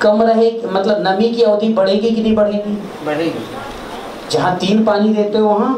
कम रहे मतलब नमी की अवधि बढ़ेगी कि नहीं बढ़ेगी? बढ़ेगी। जहाँ तीन पानी देते हो वहाँ।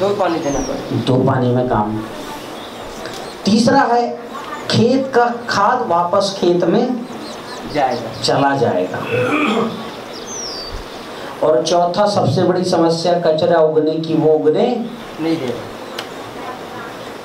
दो पानी देना पड़ेगा दो पानी में काम। तीसरा है खेत का खाद वापस खेत में जाएगा। चला जाएगा। और चौथा सबसे बड़ी समस्या कचरा उगने की वो उगने नहीं देगा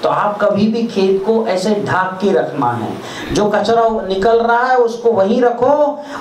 तो आप कभी भी खेत को ऐसे ढाक के रखना है। जो कचरा निकल रहा है उसको वहीं रखो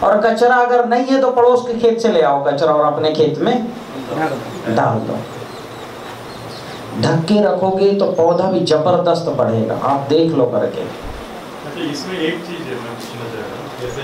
और कचरा अगर नहीं है तो पड़ोस के खेत से ले आओ कचरा और अपने खेत में दो। डाल दो। ढक के रखोगे तो पौधा भी ज़बरदस्त बढ़ेगा। आप देख लो करके। अच्छा इसमें एक चीज़ है मैं पूछना चाह जैसे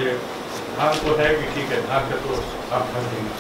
धान तो है कि ठीक है धान का तो आप ढक देंगे।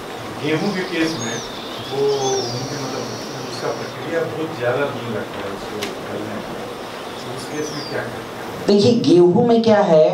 गेहूँ के केस में वो उनके मतलब उसका प्रक्रिया बहुत ज़्यादा दिन लगता है उसको तो उस केस में क्या देखिए गेहूँ में क्या है?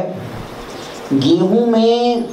गेहूँ में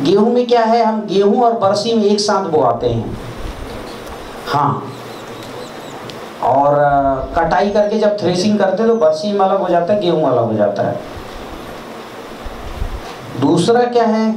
गेहूँ में क्या है? हम गेहूँ और बरसी में एक साथ बोआते हैं। हाँ। और कटाई करके जब थ्रेसिंग करते तो बरसी में अलग हो जाता है गेहूँ अलग हो जाता है। दूसरा क्या है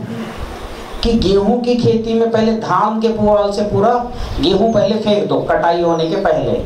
कि गेहूँ की खेती में पहले धान के पुआल से पूरा गेहूँ पहले फेंक दो कटाई होने के पहले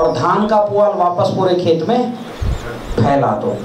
और धान का पुआल वापस पूरे खेत में फैला दो।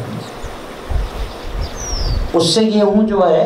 उससे गेहूँ जो है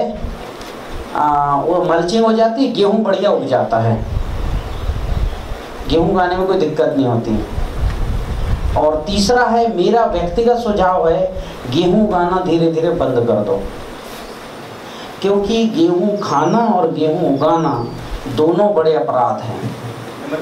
आ, वो मल्चिंग हो जाती है गेहूँ बढ़िया उग जाता है। गेहूँ उगाने में कोई दिक्कत नहीं होती। और तीसरा है मेरा व्यक्तिगत सुझाव है गेहूँ उगाना धीरे धीरे बंद कर दो। क्योंकि गेहूँ खाना और गेहूँ उगाना दोनों बड़े अपराध हैं। तो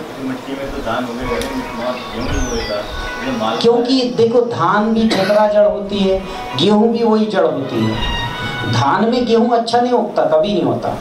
क्योंकि देखो धान भी चतरा जड़ होती है गेहूँ भी वही जड़ होती है। धान में गेहूँ अच्छा नहीं उगता कभी नहीं होता।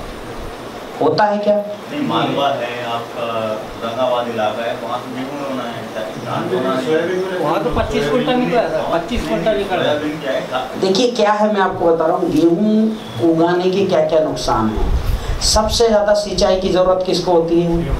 होता है क्या? नहीं मालवा है आपका औरंगाबाद इलाका है वहाँ तो होना है धान होना है। वहाँ तो 25 कुंटल निकला था 25 निकला क्या देखिए क्या है मैं आपको बता रहा हूँ गेहूँ उगाने के क्या क्या नुकसान है? सबसे ज़्यादा सिंचाई की ज़रूरत किसको होती है?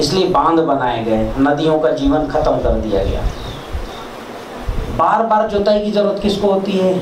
इसलिए बाँध बनाए गए नदियों का जीवन खत्म कर दिया गया। बार बार जुताई की ज़रूरत किसको होती है?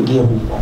गेहूँ को।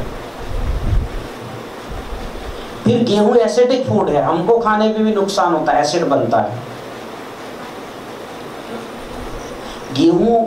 फिर गेहूँ एसिडिक फ़ूड है, हमको खाने में भी नुकसान होता है एसिड बनता है। गेहूँ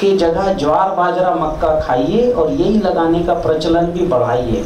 के जगह ज्वार, बाजरा, मक्का खाइए और यही लगाने का प्रचलन भी बढ़ाइए।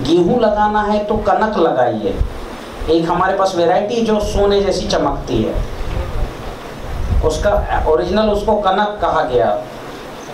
गेहूँ लगाना है तो कनक लगाइए। एक हमारे पास वैरायटी जो सोने जैसी चमकती है, उसका ओरिजिनल उसको कनक कहा गया।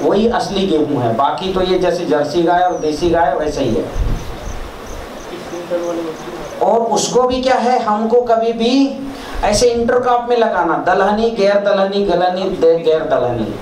वही असली गेहूँ है, बाकी तो ये जैसे जर्सी गाय और देसी गाय, वैसे ही है। और उसको भी क्या है? हमको कभी भी ऐसे इंटरक्रॉप में लगाना। दलहनी गैर दलहनी गलहनी गैर दलहनी।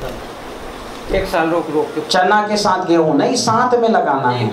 एक साल रोक रोक के। चना के साथ गेहूँ नहीं साथ में लगाना है।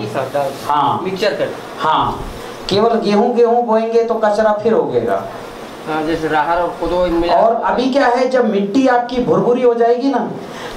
हाँ मिक्सचर कर। हाँ। केवल गेहूँ गेहूँ बोएँगे तो कचरा फिर उगेगा। हाँ जैसे राहर और कोदो इनमें और अभी क्या है जब मिट्टी आपकी भुरभुरी हो जाएगी ना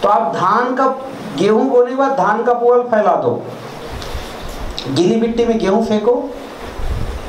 तो आप धान का गेहूँ बोने के बाद धान का पुअल फैला दो। गीली मिट्टी में गेहूँ फेंको।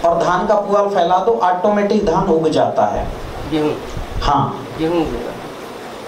और धान का पुआल फैला दो ऑटोमेटिक धान उग जाता है। गेहूँ? हाँ। गेहूँ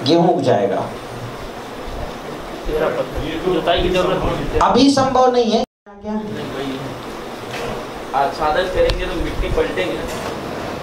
गेहूँ उग जाएगा। अभी संभव नहीं है। क्या तो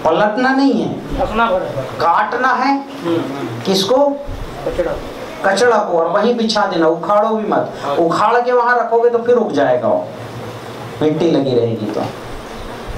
पलटना नहीं है। काटना है। किसको? कचड़ा। कचड़ा को। और वहीं बिछा देना। उखाड़ो भी मत। उखाड़ के वहाँ रखोगे तो फिर उग जाएगा वो। मिट्टी लगी रहेगी तो।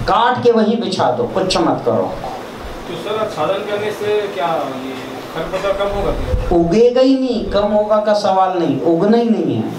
काट के वही बिछा दो कुछ मत करो। तो सर आच्छादन करने से क्या ये खरपतवार कम होगा क्या? उगेगा ही नहीं कम होगा का सवाल नहीं उगना ही नहीं है।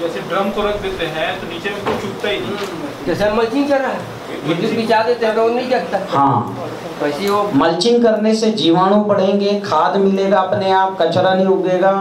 जैसे ड्रम तो रख देते हैं तो नीचे में कुछ उगता ही नहीं। जैसे मल्चिंग कर रहा है विद्युत बिछा देते हैं तो नहीं जगता। हाँ। वैसे वो मल्चिंग करने से जीवाणु बढ़ेंगे खाद मिलेगा अपने आप कचरा नहीं उगेगा।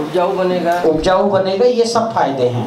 उपजाऊ बनेगा। उपजाऊ बनेगा ये सब फ़ायदे हैं।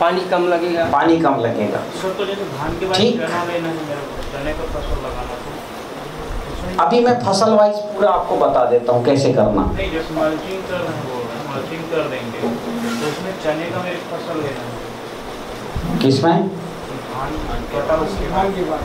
पानी कम लगेगा? पानी कम लगेगा। सर तो ठीक। चना लेना है मेरे को चने का फ़सल लगाना तो अभी मैं फ़सल वाइज पूरा आपको बता देता हूँ कैसे करना। तो उसमें चने का मेरे को फ़सल लेना है। किसमें धान कटा उसके बाद धान की बात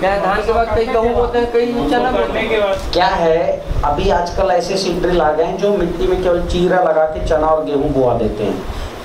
क्या धान के बाद कई गेहूँ होते हैं, कई चना होते हैं। क्या है, अभी आजकल ऐसे सीड्रिल आ गए हैं जो मिट्टी में केवल चीरा लगा के चना और गेहूँ बोआ देते हैं।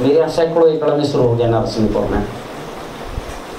मेरे यहाँ सैकड़ों एकड़ में शुरू हो गया नरसिंहपुर में।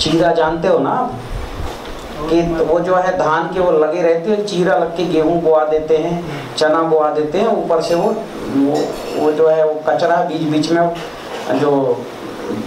चीरा जानते हो ना कि वो जो है धान के वो लगे रहते हैं, चीरा लग के गेहूँ बोआ देते हैं, चना बोआ देते हैं, ऊपर से वो वो वो जो है वो कचरा बीच बीच में जो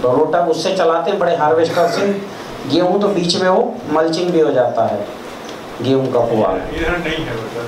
रोटा उससे चलाते हैं, बड़े हार्वेस्टर से। गेहूँ तो बीच में वो मल्चिंग भी हो जाता है गेहूँ का पुआल इधर नहीं है बता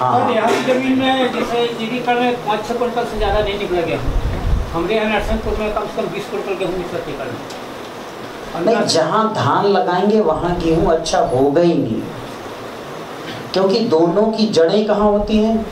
हाँ। और यहाँ की ज़मीन में जैसे जीरी कर में पाँच छः कुंटल से ज़्यादा नहीं निकला गेहूँ। हमारे यहाँ नरसिंहपुर में कम से कम बीस कुंटल गेहूँ निकल के कर नहीं जहाँ धान लगाएँगे वहाँ गेहूँ अच्छा होगा ही नहीं। क्योंकि दोनों की जड़ें कहाँ होती हैं?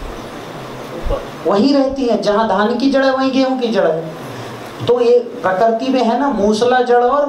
वही रहती है। जहाँ धान की जड़ है वहीं गेहूँ की जड़ है। तो ये प्रकृति में है ना मूसला जड़ और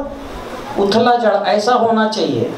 उथला जड़ ऐसा होना चाहिए।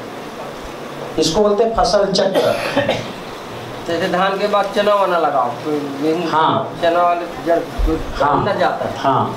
इसको बोलते हैं फ़सल चक्र। जैसे धान के बाद चना वना लगाओ तो गेहूँ हाँ। चना वाले जड़ तो हाँ। अंदर जाता है। हाँ।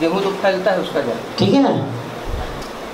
गेहूँ तो फैलता है उसका जड़। ठीक है। ना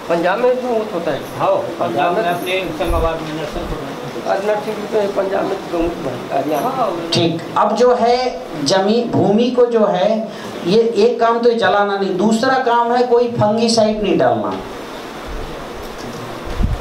पंजाब में तो बहुत होता है। हाँ पंजाब में अपने होशंगाबाद में नरसिंहपुर में तो बनता है। ठीक अब जो है जमी भूमि को जो है ये एक काम तो जलाना नहीं दूसरा काम है कोई फंगीसाइड नहीं डालना।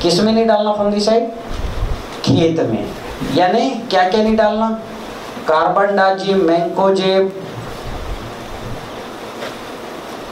किसमें नहीं डालना फंगीसाइड? खेत में। यानी क्या क्या नहीं डालना? कार्बन डाजिम मैंकोजेब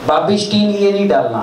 बाबिस्टीन ये नहीं डालना।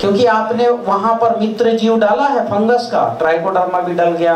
क्योंकि आपने वहाँ पर मित्र जीव डाला है फंगस का ट्राइकोडर्मा भी डल गया।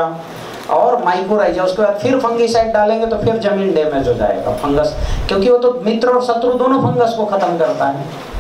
और माइकोराइजा उसके बाद फिर फंगीसाइड डालेंगे तो फिर ज़मीन डैमेज हो जाएगा फंगस क्योंकि वो तो मित्र और शत्रु दोनों फंगस को खत्म करता है।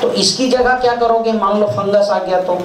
तो इसकी जगह क्या करोगे? मान लो फंगस आ गया तो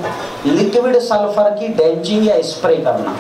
लिक्विड सल्फ़र की डेंचिंग या स्प्रे करना।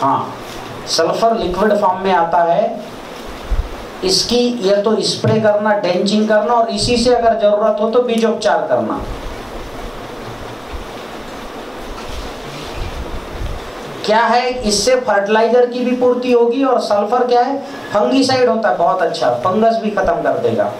हाँ सल्फ़र लिक्विड फॉर्म में आता है। इसकी, या तो स्प्रे करना डेंचिंग करना, और इसी से अगर ज़रूरत हो तो बीजोपचार करना। क्या है? इससे फर्टिलाइज़र की भी पूर्ति होगी और सल्फ़र क्या है? फंगीसाइड होता है बहुत अच्छा। फंगस भी खत्म कर देगा।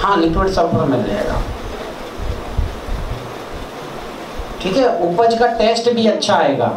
हाँ लिक्विड सल्फ़र मिल जाएगा। ठीक है? उपज का टेस्ट भी अच्छा आएगा।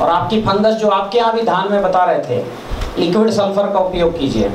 और आपकी फंगस जो आपके यहाँ भी धान में बता रहे थे लिक्विड सल्फ़र का उपयोग कीजिए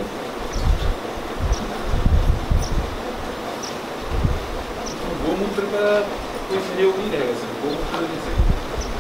गोमूत्र का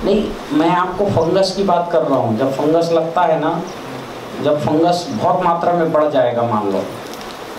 नहीं, मैं आपको फंगस की बात कर रहा हूँ। जब फंगस लगता है ना, जब फंगस बहुत मात्रा में बढ़ जाएगा, मान लो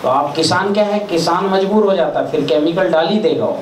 तो आप किसान क्या है, किसान मजबूर हो जाता है, फिर केमिकल डाल ही देगा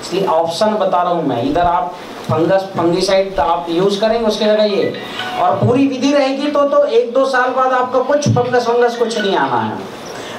इसलिए ऑप्शन बता रहा हूँ मैं, इधर आप फंगस फंगीसाइड आप यूज़ करेंगे, उसके जगह ये। और पूरी विधि रहेगी तो तो एक दो साल बाद आपका कुछ फंगस फंगस कुछ नहीं आना है।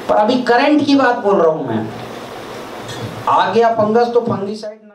पर अभी करंट की बात बोल रहा हूँ मैं आ गया फंगस तो फंगीसाइड